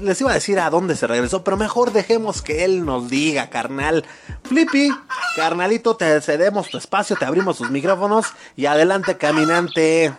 les iba a decir a dónde se regresó, pero mejor dejemos que él nos diga, carnal. Flippy, carnalito, te cedemos tu espacio, te abrimos tus micrófonos y adelante, caminante.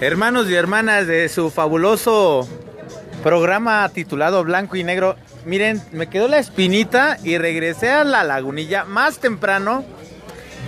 Hermanos y hermanas de su fabuloso programa titulado Blanco y Negro, miren, me quedó la espinita y regresé a la lagunilla más temprano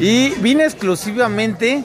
y vine exclusivamente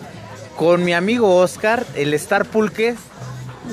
con mi amigo Oscar, el Star Pulques,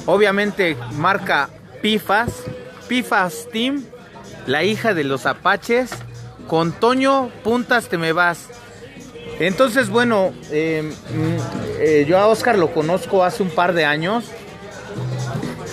obviamente marca Pifas, Pifas Team, la hija de los Apaches, con Toño Puntas Te Me Vas. Entonces, bueno, em, eh, yo a Oscar lo conozco hace un par de años.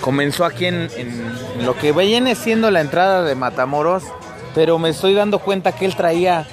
Comenzó aquí en, lo que viene siendo la entrada de Matamoros, pero me estoy dando cuenta que él traía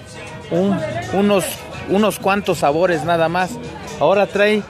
unos, unos cuantos sabores nada más. Ahora trae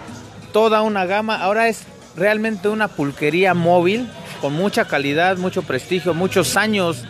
toda una gama, ahora es realmente una pulquería móvil con mucha calidad, mucho prestigio, muchos años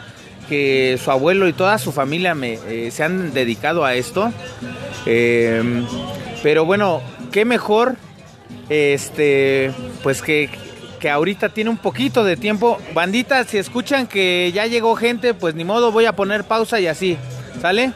que su abuelo y toda su familia me, eh, se han dedicado a esto. Em, pero bueno, qué mejor, este, pues que, que ahorita tiene un poquito de tiempo. Bandita, si escuchan que ya llegó gente, pues ni modo, voy a poner pausa y así, ¿sale?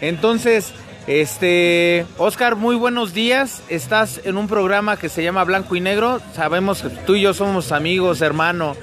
Entonces, este, Oscar, muy buenos días. Estás en un programa que se llama Blanco y Negro. Sabemos que tú y yo somos amigos, hermano.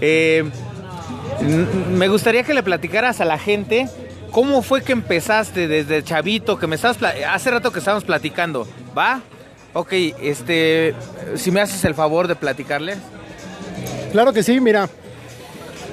Eh, me gustaría que le platicaras a la gente cómo fue que empezaste desde chavito, que me estabas hace rato que estábamos platicando, ¿va? Ok, este, si me haces el favor de platicarle. Claro que sí, mira,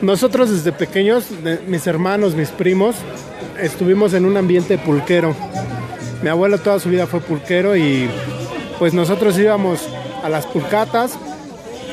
nosotros desde pequeños, mis hermanos, mis primos, estuvimos en un ambiente pulquero. Mi abuelo toda su vida fue pulquero y pues nosotros íbamos a las pulcatas,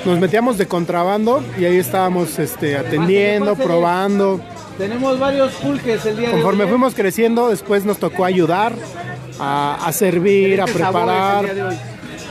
nos metíamos de contrabando y ahí estábamos este, atendiendo, probando. Tenemos varios pulques el día Conforme de hoy. ¿eh? fuimos creciendo, después nos tocó ayudar a, servir, a preparar.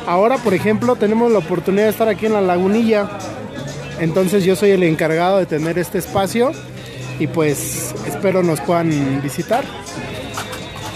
Ahora, por ejemplo, tenemos la oportunidad de estar aquí en la lagunilla. Entonces yo soy el encargado de tener este espacio y pues espero nos puedan visitar.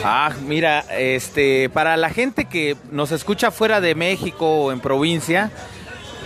Ah, mira, este, para la gente que nos escucha fuera de México o en provincia,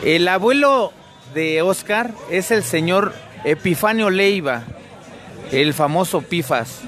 el abuelo de Oscar es el señor Epifanio Leiva, el famoso Pifas.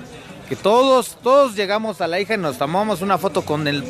Que todos, todos llegamos a la hija y nos tomamos una foto con el,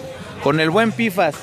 con el buen Pifas.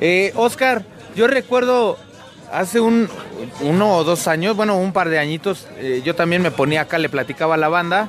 Eh, Oscar, yo recuerdo hace un, uno o dos años, bueno, un par de añitos, eh, yo también me ponía acá, le platicaba a la banda,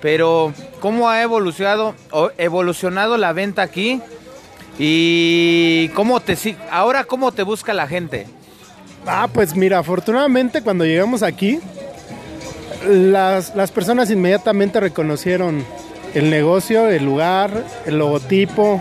pero cómo ha evolucionado, evolucionado la venta aquí ¿Y cómo te ahora cómo te busca la gente? Ah, pues mira, afortunadamente cuando llegamos aquí, las, personas inmediatamente reconocieron el negocio, el lugar, el logotipo.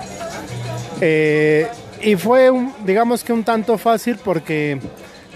Eh, y fue, digamos que un tanto fácil porque,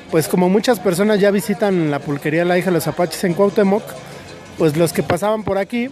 pues como muchas personas ya visitan la pulquería La Hija de los Apaches en Cuauhtémoc, pues los que pasaban por aquí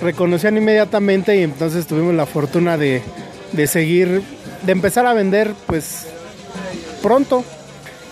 reconocían inmediatamente y entonces tuvimos la fortuna de, de seguir, de empezar a vender pues pronto.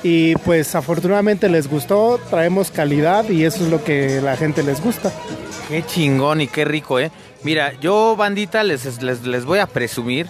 Y pues afortunadamente les gustó, traemos calidad y eso es lo que la gente les gusta. Qué chingón y qué rico, ¿eh? Mira, yo bandita les, les, les voy a presumir,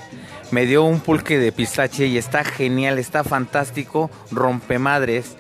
me dio un pulque de pistache y está genial, está fantástico, rompe madres.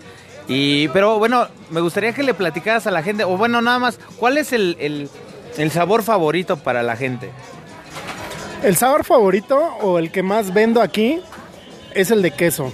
Y, pero bueno, me gustaría que le platicaras a la gente, o bueno, nada más, ¿cuál es el, el sabor favorito para la gente? El sabor favorito o el que más vendo aquí es el de queso.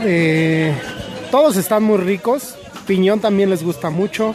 Eh, todos están muy ricos. Piñón también les gusta mucho.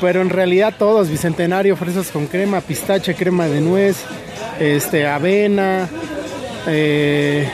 Pero en realidad todos, bicentenario, fresas con crema, pistache, crema de nuez, este, avena, eh,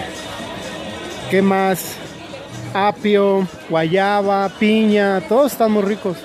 ¿qué más? Apio, guayaba, piña, todos están muy ricos.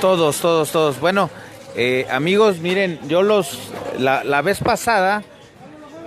Todos, todos, todos. Bueno, eh, amigos, miren, yo los la, la vez pasada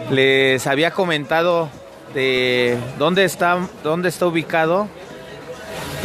les había comentado de dónde está, dónde está ubicado.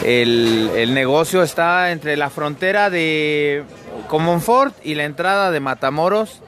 El, el negocio está entre la frontera de Comonfort y la entrada de Matamoros.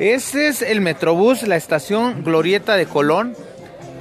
Ese es el Metrobús, la estación Glorieta de Colón,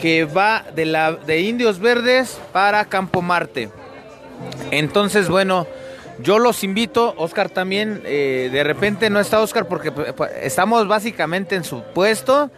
que va de, la, de Indios Verdes para Campo Marte. Entonces, bueno, yo los invito, Oscar también, eh, de repente no está Oscar porque pues, estamos básicamente en su puesto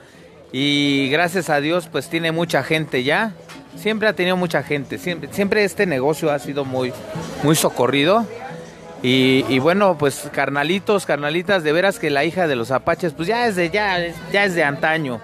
y gracias a Dios pues tiene mucha gente ya. Siempre ha tenido mucha gente, siempre, siempre este negocio ha sido muy, muy socorrido. Y, y, bueno, pues carnalitos, carnalitas, de veras que la hija de los apaches, pues ya es de, ya, ya es de antaño.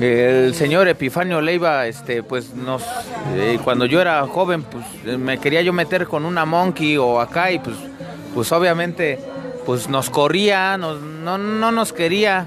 El señor Epifanio Leiva, este, pues nos, eh, cuando yo era joven, pues me quería yo meter con una monkey o acá y pues, pues obviamente, pues nos corría, nos, no, no nos quería.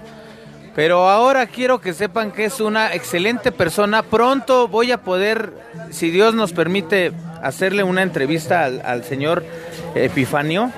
Pero ahora quiero que sepan que es una excelente persona. Pronto voy a poder, si Dios nos permite, hacerle una entrevista al, al señor Epifanio.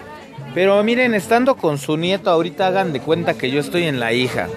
Pero miren, estando con su nieto, ahorita hagan de cuenta que yo estoy en la hija.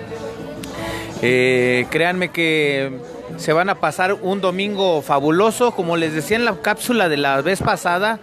Eh, créanme que se van a pasar un domingo fabuloso. Como les decía en la cápsula de la vez pasada,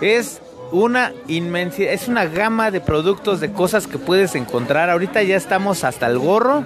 es una inmensidad, es una gama de productos, de cosas que puedes encontrar. Ahorita ya estamos hasta el gorro.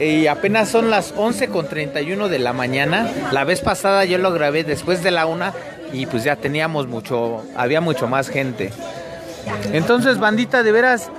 Y apenas son las 11 con 31 de la mañana. La vez pasada yo lo grabé después de la una y pues ya teníamos mucho, había mucho más gente. Entonces, bandita, de veras,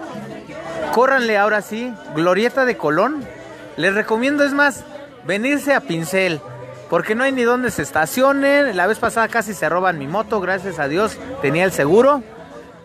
córranle ahora sí, Glorieta de Colón. Les recomiendo, es más, venirse a Pincel, porque no hay ni dónde se estacionen. La vez pasada casi se roban mi moto, gracias a Dios tenía el seguro.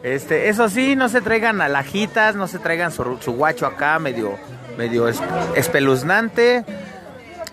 Este, eso sí, no se traigan alajitas, no se traigan su, guacho acá medio, medio es, espeluznante.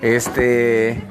Este,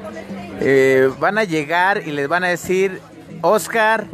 eh, van a llegar y les van a decir, Oscar,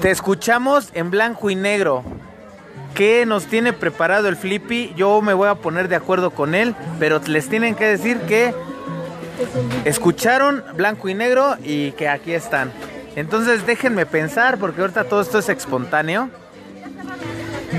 te escuchamos en blanco y negro. ¿Qué nos tiene preparado el Flippy? Yo me voy a poner de acuerdo con él, pero les tienen que decir que escucharon blanco y negro y que aquí están. Entonces déjenme pensar, porque ahorita todo esto es espontáneo.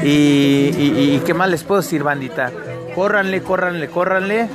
Y, y, qué más les puedo decir, bandita. Córranle, córranle, córranle.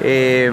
Eh,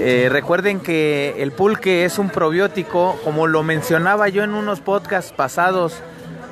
eh, recuerden que el pulque es un probiótico, como lo mencionaba yo en unos podcasts pasados,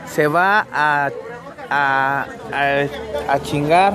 se va a, a, chingar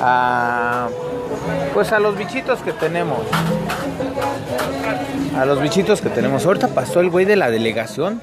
a, pues a los bichitos que tenemos. A los bichitos que tenemos. Ahorita pasó el güey de la delegación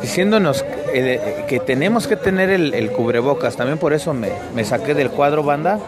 diciéndonos eh, que tenemos que tener el, cubrebocas. También por eso me, me saqué del cuadro banda,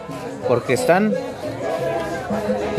porque están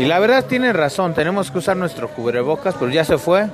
y la verdad tiene razón, tenemos que usar nuestro cubrebocas, pero ya se fue.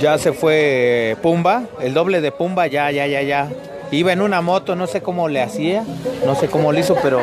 Ya se fue Pumba, el doble de Pumba, ya, ya, ya, ya. Iba en una moto, no sé cómo le hacía, no sé cómo lo hizo, pero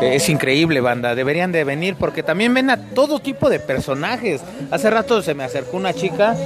es increíble, banda. Deberían de venir porque también ven a todo tipo de personajes. Hace rato se me acercó una chica,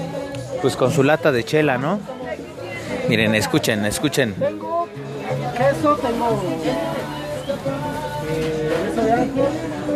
pues con su lata de chela, ¿no? Miren, escuchen, escuchen. Tengo queso, tengo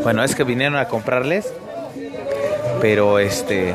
bueno, es que vinieron a comprarles, pero este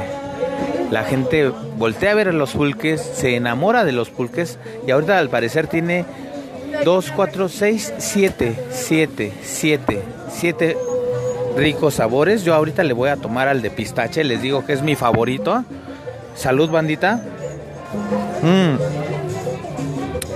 la gente voltea a ver los pulques, se enamora de los pulques y ahorita al parecer tiene 2, 4, 6, 7, 7, 7, 7 ricos sabores. Yo ahorita le voy a tomar al de pistache, les digo que es mi favorito. Salud, bandita. Mm.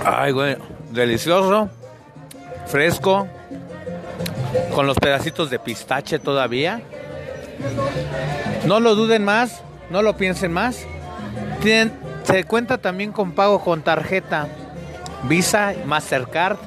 Ay, güey, delicioso, fresco, con los pedacitos de pistache todavía. No lo duden más, no lo piensen más. Se cuenta también con pago con tarjeta Visa, Mastercard,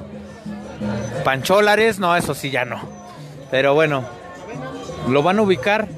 Pancholares, no, eso sí ya no. Pero bueno, lo van a ubicar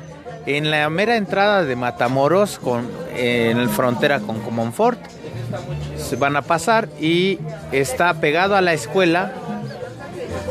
en la mera entrada de Matamoros, con, en el frontera con Comonfort. Se van a pasar y está pegado a la escuela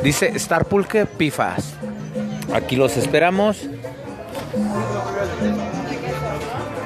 Dice Star Pulque Pifas. Aquí los esperamos.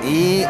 Y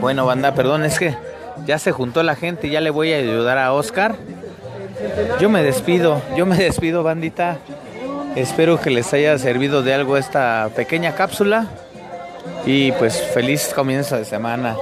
bueno, banda, perdón, es que ya se juntó la gente, ya le voy a ayudar a Oscar. Yo me despido, yo me despido, bandita. Espero que les haya servido de algo esta pequeña cápsula. Y pues feliz comienzo de semana.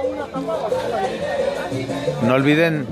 No olviden,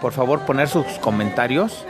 por favor, poner sus comentarios.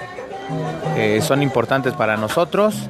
son importantes para nosotros.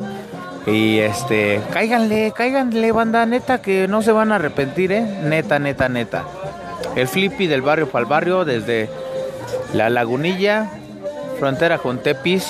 Y este, cáiganle, cáiganle, banda, neta, que no se van a arrepentir, ¿eh? Neta, neta, neta. El flippy del barrio para el barrio, desde la lagunilla, frontera con Tepis.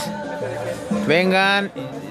Vengan,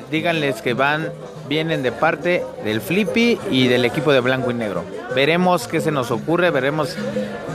díganles que van, vienen de parte del flippy y del equipo de blanco y negro. Veremos qué se nos ocurre, veremos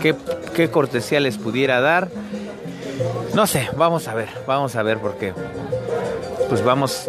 qué, qué cortesía les pudiera dar. No sé, vamos a ver, vamos a ver porque pues vamos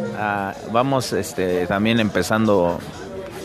vamos este también empezando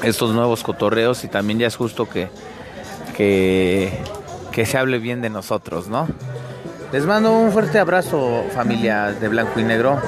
estos nuevos cotorreos y también ya es justo que, que, que se hable bien de nosotros, ¿no? Les mando un fuerte abrazo familia de Blanco y Negro.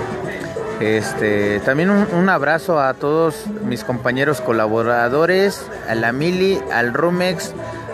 Este, también un, un abrazo a todos mis compañeros colaboradores, a la Mili, al Rumex,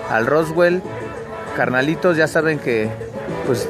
al Roswell, carnalitos, ya saben que pues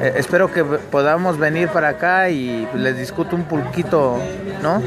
eh, espero que podamos venir para acá y les discuto un poquito, ¿no?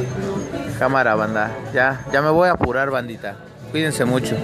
Cámara, banda. Ya, ya me voy a apurar, bandita. Cuídense mucho.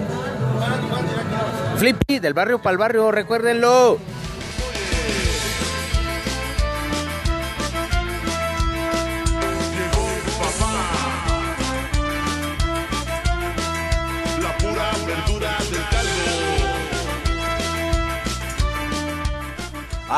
Flippy, del barrio para el barrio, recuérdenlo.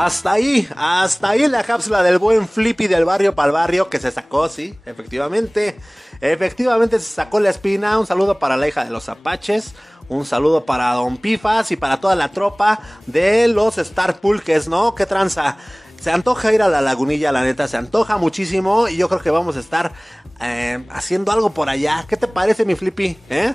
Hasta ahí, hasta ahí la cápsula del buen Flippy del barrio para el barrio que se sacó, sí, efectivamente. Efectivamente se sacó la espina. Un saludo para la hija de los apaches. Un saludo para Don Pifas y para toda la tropa de los Star Pulques, ¿no? ¿Qué tranza? Se antoja ir a la lagunilla, la neta, se antoja muchísimo y yo creo que vamos a estar eh, haciendo algo por allá. ¿Qué te parece, mi Flippy? ¿Eh?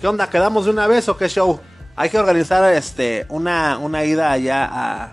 ¿Qué onda? ¿Quedamos de una vez o qué show? Hay que organizar este una, una ida allá a,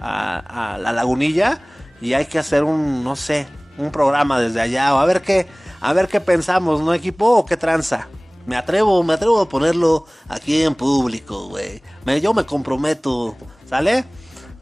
a, a la lagunilla y hay que hacer un, no sé, un programa desde allá o a ver qué, a ver qué pensamos, ¿no, equipo? ¿O qué tranza? Me atrevo, me atrevo a ponerlo aquí en público, güey. Yo me comprometo, ¿sale?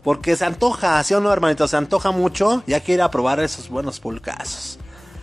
Porque se antoja, ¿sí o no, hermanito? Se antoja mucho y hay que ir a probar esos buenos pulcazos.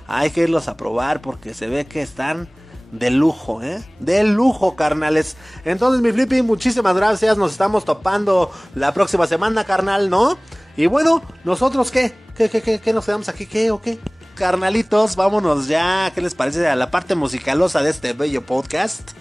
Hay que irlos a probar porque se ve que están de lujo, ¿eh? De lujo, carnales. Entonces, mi Flippy, muchísimas gracias. Nos estamos topando la próxima semana, carnal, ¿no? Y bueno, ¿nosotros qué? ¿Qué, qué, qué, qué nos quedamos aquí? ¿Qué o qué? Carnalitos, vámonos ya. ¿Qué les parece a la parte musicalosa de este bello podcast?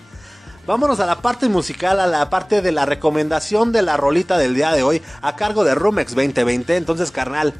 Vámonos a la parte musical, a la parte de la recomendación de la rolita del día de hoy, a cargo de Rumex 2020. Entonces, carnal,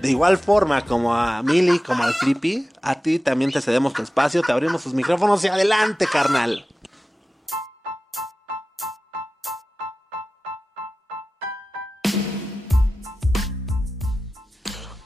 de igual forma como a Mili, como al Flippy, a ti también te cedemos tu espacio, te abrimos tus micrófonos y adelante, carnal.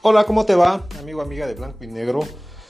Hola, ¿cómo te va? Amigo, amiga de Blanco y Negro.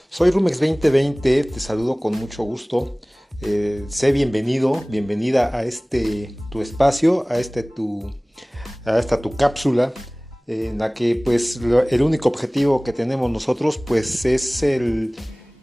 Soy Rumex 2020, te saludo con mucho gusto. Eh, sé bienvenido, bienvenida a este tu espacio, a este tu a esta tu cápsula en la que pues el único objetivo que tenemos nosotros pues es el,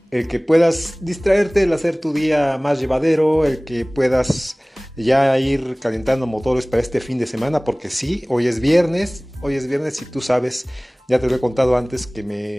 el que puedas distraerte, el hacer tu día más llevadero, el que puedas ya ir calentando motores para este fin de semana, porque sí, hoy es viernes, hoy es viernes y tú sabes, ya te lo he contado antes que me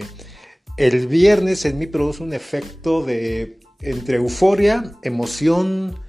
el viernes en mí produce un efecto de entre euforia, emoción,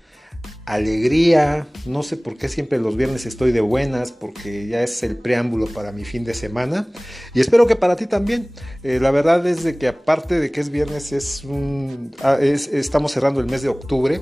alegría. No sé por qué siempre los viernes estoy de buenas, porque ya es el preámbulo para mi fin de semana. Y espero que para ti también. Eh, la verdad es de que aparte de que es viernes, es un, ah, es- estamos cerrando el mes de octubre.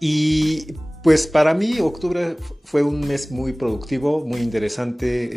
Y pues para mí octubre fue un mes muy productivo, muy interesante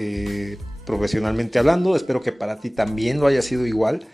eh, profesionalmente hablando. Espero que para ti también lo haya sido igual.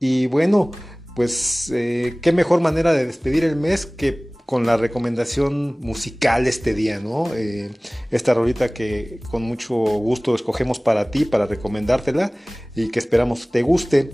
Y bueno, pues eh, qué mejor manera de despedir el mes que con la recomendación musical este día, ¿no? Eh, esta rolita que con mucho gusto escogemos para ti, para recomendártela y que esperamos te guste.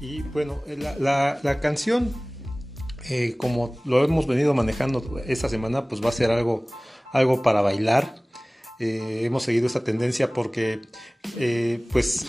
Y bueno, la, la- canción, eh, como lo hemos venido manejando esta semana, pues va a ser algo, algo para bailar. Eh, hemos seguido esta tendencia porque, eh, pues,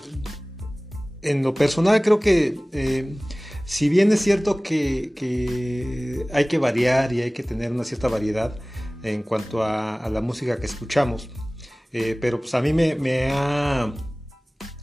en lo personal creo que eh, si bien es cierto que, hay que variar y hay que tener una cierta variedad en cuanto a, la música que escuchamos, eh, pero pues a mí me, ha,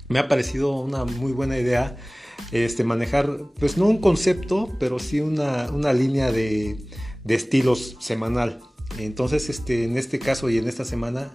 me ha parecido una muy buena idea este, manejar, pues no un concepto, pero sí una, línea de, estilos semanal. Entonces, este, en este caso y en esta semana,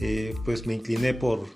eh, pues me incliné por,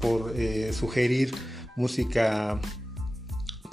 por sugerir música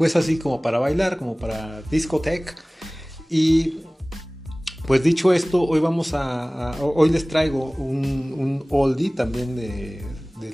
pues así como para bailar, como para discoteca. Y pues dicho esto, hoy vamos a, hoy les traigo un, oldie también de,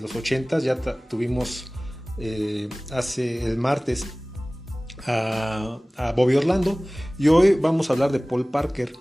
los 80 ya tuvimos eh, hace el martes a, a, Bobby Orlando y hoy vamos a hablar de Paul Parker.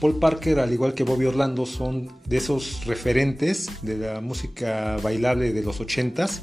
Paul Parker, al igual que Bobby Orlando, son de esos referentes de la música bailable de los 80s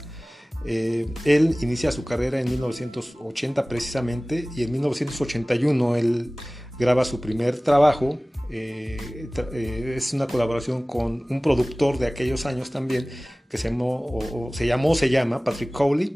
eh, él inicia su carrera en 1980 precisamente y en 1981 él graba su primer trabajo. Eh, eh, es una colaboración con un productor de aquellos años también que se llamó se llamó se llama Patrick Cowley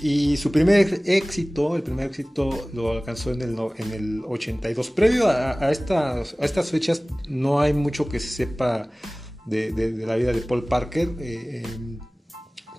y su primer éxito, el primer éxito lo alcanzó en el, en el 82. Previo a, estas, a estas fechas no hay mucho que se sepa de, la vida de Paul Parker.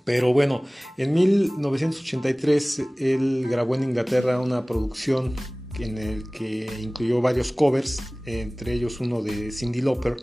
Pero bueno, en 1983 él grabó en Inglaterra una producción en el que incluyó varios covers, entre ellos uno de Cindy Lauper,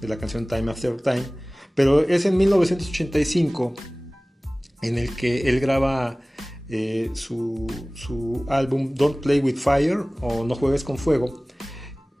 de la canción Time After Time. Pero es en 1985 en el que él graba eh, su, álbum Don't Play with Fire o No Juegues con Fuego.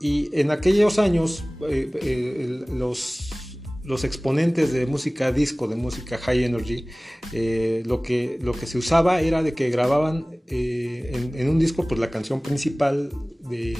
Y en aquellos años eh, eh, los los exponentes de música disco, de música high energy, eh, lo, que, lo que se usaba era de que grababan eh, en, un disco pues, la canción principal de,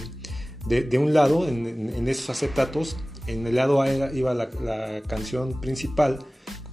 de, un lado, en, esos acetatos, en el lado A iba la, canción principal,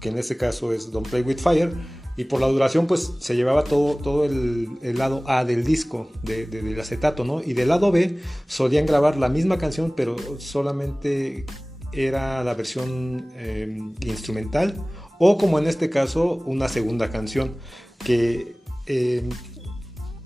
que en este caso es Don't Play With Fire, y por la duración pues se llevaba todo, todo el, el lado A del disco, de, del acetato, ¿no? Y del lado B solían grabar la misma canción, pero solamente era la versión em, instrumental o como en este caso una segunda canción que em,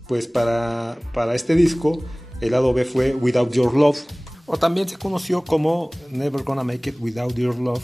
pues para, para este disco el lado B fue Without Your Love. O también se conoció como Never Gonna Make It Without Your Love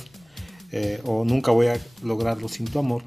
eh, o Nunca Voy a Lograrlo Sin Tu Amor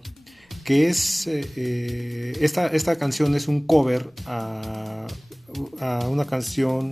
que es eh, eh, esta, esta canción es un cover a, a una canción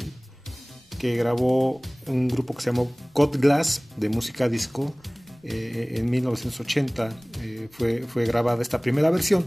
que grabó un grupo que se llamó Cut Glass de música disco. Eh, en 1980 eh, fue, fue grabada esta primera versión.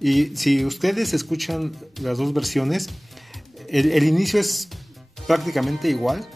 Y si ustedes escuchan las dos versiones, el, inicio es prácticamente igual,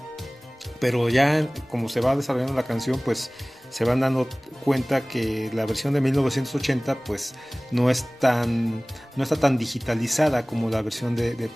pero ya como se va desarrollando la canción, pues se van dando cuenta que la versión de 1980 pues no es tan no está tan digitalizada como la versión de,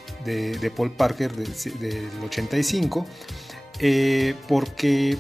Paul Parker del, 85 eh, porque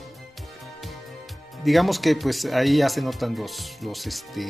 digamos que pues ahí ya se notan los, los este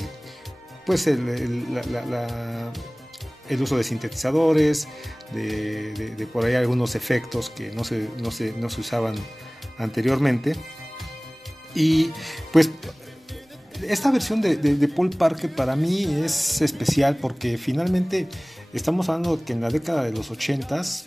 pues el, el, uso de sintetizadores de, por ahí algunos efectos que no se, no se, no se usaban anteriormente y pues esta versión de, Paul Parker para mí es especial porque finalmente estamos hablando que en la década de los 80s,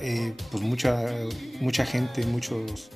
eh, pues mucha, mucha gente, muchos,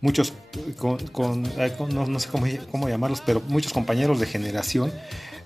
muchos, con, no, sé cómo, llamarlos, pero muchos compañeros de generación,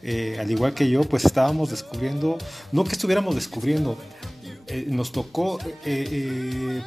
eh, al igual que yo, pues estábamos descubriendo, no que estuviéramos descubriendo, eh, nos tocó,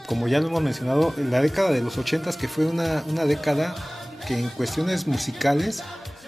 como ya lo hemos mencionado, la década de los 80s, que fue una, una década que en cuestiones musicales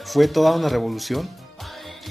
fue toda una revolución.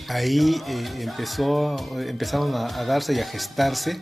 Ahí eh, empezó, empezaron a, darse y a gestarse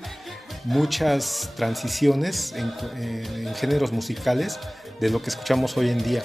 muchas transiciones en, géneros musicales de lo que escuchamos hoy en día.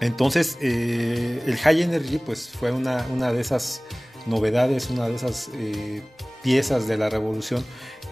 Entonces, eh, el High Energy pues, fue una, una, de esas novedades, una de esas eh, piezas de la revolución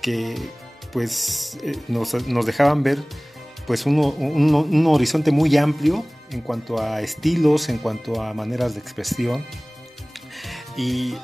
que pues, nos, nos dejaban ver pues un, horizonte muy amplio en cuanto a estilos, en cuanto a maneras de expresión. Y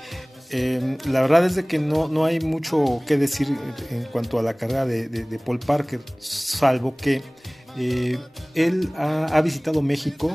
em, la verdad es de que no, no, hay mucho que decir en cuanto a la carrera de, Paul Parker, salvo que Eh, él ha, visitado México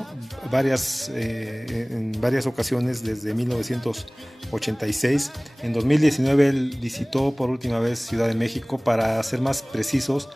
varias, eh, en varias ocasiones desde 1986. En 2019 él visitó por última vez Ciudad de México. Para ser más precisos,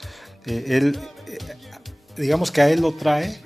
eh, él, digamos que a él lo trae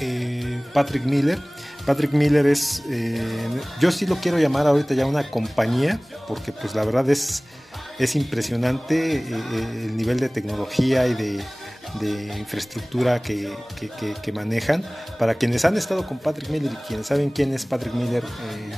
eh, Patrick Miller. Patrick Miller es, eh, yo sí lo quiero llamar ahorita ya una compañía, porque pues la verdad es, es impresionante eh, eh, el nivel de tecnología y de, de infraestructura que, que- manejan. Para quienes han estado con Patrick Miller y quienes saben quién es Patrick Miller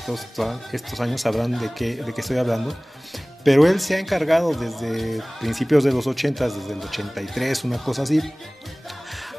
todos estos años sabrán de qué, de qué estoy hablando. Pero él se ha encargado desde principios de los 80, desde el 83, una cosa así,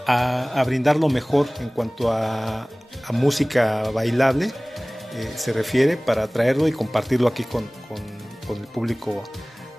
a, a brindar lo mejor en cuanto a, a música bailable eh, se refiere para traerlo y compartirlo aquí con, con- el público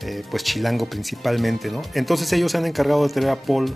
eh, pues chilango principalmente ¿no? entonces ellos se han encargado de traer a Paul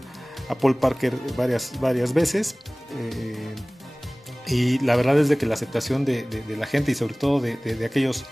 a Paul Parker varias, varias veces eh, y la verdad es de que la aceptación de, de- de la gente y sobre todo de, de- aquellos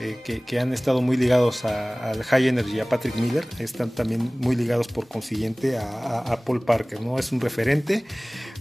eh, que, que han estado muy ligados al High Energy, a Patrick Miller, están también muy ligados por consiguiente a, a- a Paul Parker, ¿no? Es un referente.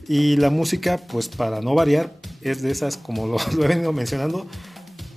Y la música, pues para no variar, es de esas, como lo, lo he venido mencionando,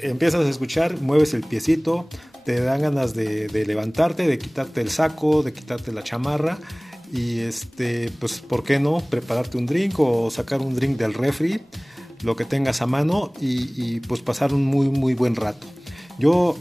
empiezas a escuchar, mueves el piecito, te dan ganas de levantarte, de quitarte el saco, de quitarte la chamarra. Y este, pues, ¿por qué no? Prepararte un drink o sacar un drink del refri, lo que tengas a mano y, pues pasar un muy, muy buen rato. Yo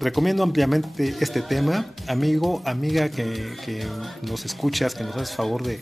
recomiendo ampliamente este tema. Amigo, amiga que, que nos escuchas, que nos haces favor de,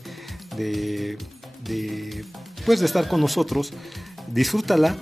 de, de, pues de estar con nosotros, disfrútala.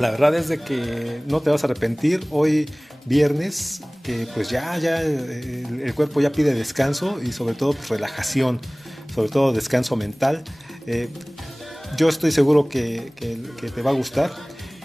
La verdad es de que no te vas a arrepentir. Hoy viernes, que pues ya, ya eh, el, cuerpo ya pide descanso y sobre todo pues, relajación, sobre todo descanso mental. Eh, yo estoy seguro que, que- te va a gustar.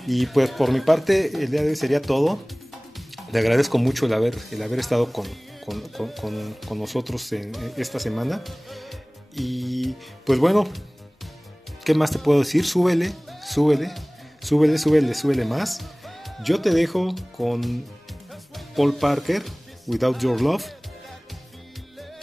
Y pues por mi parte, el día de hoy sería todo. Le agradezco mucho el haber, el haber estado con, con- con- con- con nosotros en esta semana. Y pues bueno, ¿qué más te puedo decir? Súbele, súbele, súbele, súbele, súbele más. Yo te dejo con Paul Parker, Without Your Love.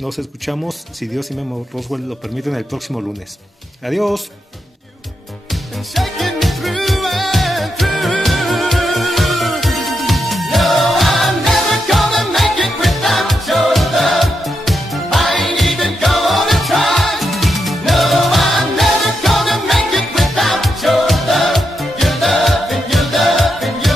Nos escuchamos, si Dios y Memo Roswell lo permiten, el próximo lunes. Adiós.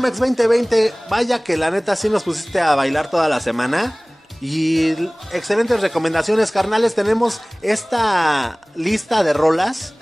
Rumex 2020. Vaya que la neta sí nos pusiste a bailar toda la semana. Y excelentes recomendaciones, carnales. Tenemos esta lista de rolas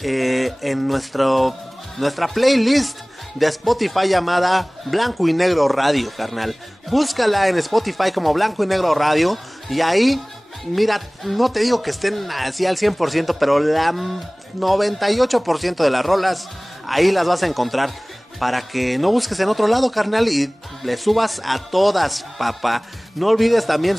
eh, en nuestro, nuestra playlist de Spotify llamada Blanco y Negro Radio, carnal. Búscala en Spotify como Blanco y Negro Radio. Y ahí, mira, no te digo que estén así al 100%, pero la mm, 98% de las rolas ahí las vas a encontrar. Para que no busques en otro lado, carnal, y le subas a todas, papá. No olvides también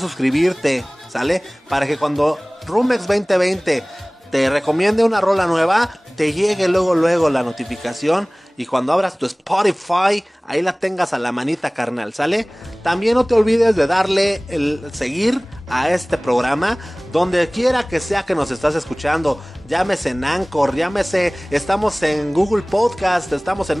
suscribirte, ¿sale? Para que cuando Rumex 2020 te recomiende una rola nueva, te llegue luego, luego la notificación y cuando abras tu Spotify, ahí la tengas a la manita carnal, ¿sale? También no te olvides de darle el seguir a este programa, donde quiera que sea que nos estás escuchando, llámese en Anchor, llámese, estamos en Google Podcast, estamos en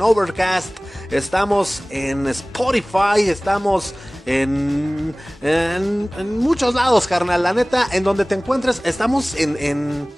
Overcast, estamos en Spotify, estamos en, en, muchos lados, carnal, la neta, en donde te encuentres, estamos en,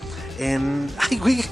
en, ay, güey,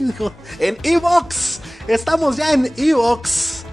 en Evox, estamos ya en Evox.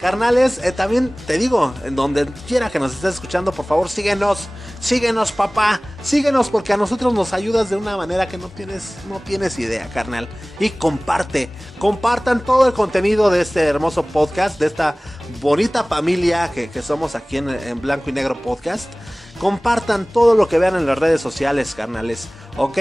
Carnales, eh, también te digo, en donde quiera que nos estés escuchando, por favor, síguenos. Síguenos, papá. Síguenos porque a nosotros nos ayudas de una manera que no tienes, no tienes idea, carnal. Y comparte. Compartan todo el contenido de este hermoso podcast, de esta bonita familia que, que somos aquí en, en Blanco y Negro Podcast. Compartan todo lo que vean en las redes sociales, carnales. ¿Ok?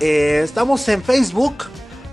Eh, estamos en Facebook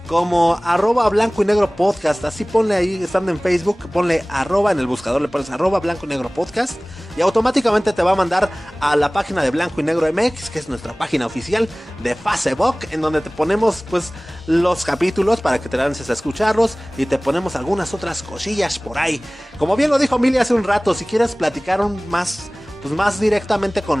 como arroba blanco y negro podcast. Así ponle ahí, estando en Facebook, ponle arroba en el buscador, le pones arroba blanco y negro podcast. Y automáticamente te va a mandar a la página de Blanco y Negro MX, que es nuestra página oficial de Facebook, en donde te ponemos pues los capítulos para que te lances a escucharlos y te ponemos algunas otras cosillas por ahí. Como bien lo dijo Mili hace un rato, si quieres platicar un más pues más directamente con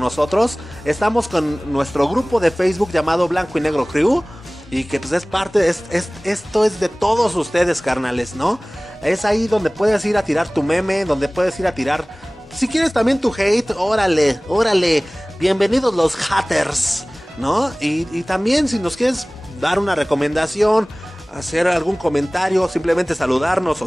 nosotros. Estamos con nuestro grupo de Facebook llamado Blanco y Negro Crew. Y que pues es parte, es, es- esto es de todos ustedes, carnales, ¿no? Es ahí donde puedes ir a tirar tu meme, donde puedes ir a tirar, si quieres también tu hate, órale, órale, bienvenidos los haters, ¿no? Y, y también si nos quieres dar una recomendación, hacer algún comentario, simplemente saludarnos o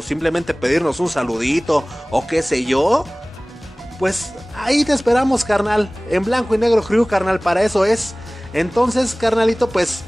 simplemente pedirnos un saludito o qué sé yo, pues ahí te esperamos, carnal. En blanco y negro crew, carnal, para eso es. Entonces, carnalito, pues.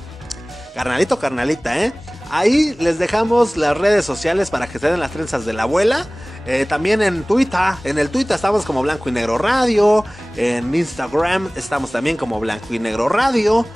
Carnalito, carnalita, ¿eh? Ahí les dejamos las redes sociales para que se den las trenzas de la abuela. Eh, también en Twitter, en el Twitter estamos como Blanco y Negro Radio. En Instagram estamos también como Blanco y Negro Radio.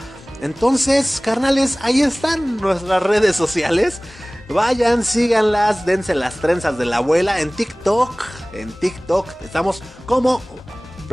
Entonces, carnales, ahí están nuestras redes sociales. Vayan, síganlas, dense las trenzas de la abuela en TikTok. En TikTok estamos como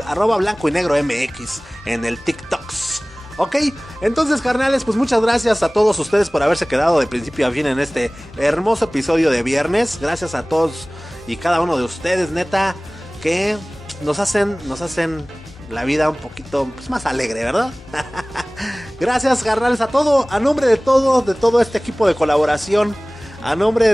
arroba blanco y negro MX en el TikToks. Ok, entonces carnales, pues muchas gracias a todos ustedes por haberse quedado de principio a fin en este hermoso episodio de viernes. Gracias a todos y cada uno de ustedes, neta, que nos hacen, nos hacen la vida un poquito pues, más alegre, ¿verdad? Gracias, carnales, a todo, a nombre de todo, de todo este equipo de colaboración. A nombre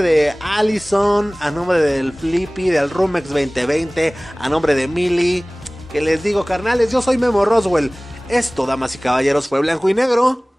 de Allison, a nombre del Flippy, del Rumex 2020, a nombre de Mili, que les digo, carnales, yo soy Memo Roswell. Esto, damas y caballeros, fue blanco y negro.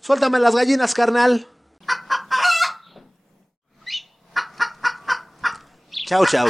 Suéltame las gallinas, carnal. Chau, chau.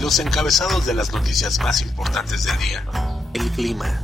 Los encabezados de las noticias más importantes del día. El clima.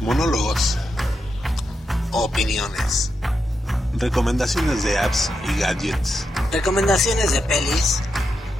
Monólogos. Opiniones. Recomendaciones de apps y gadgets. Recomendaciones de pelis.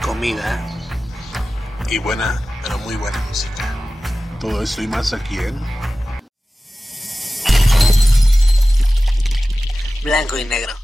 Comida. Y buena, pero muy buena música. Todo esto y más aquí en Blanco y negro.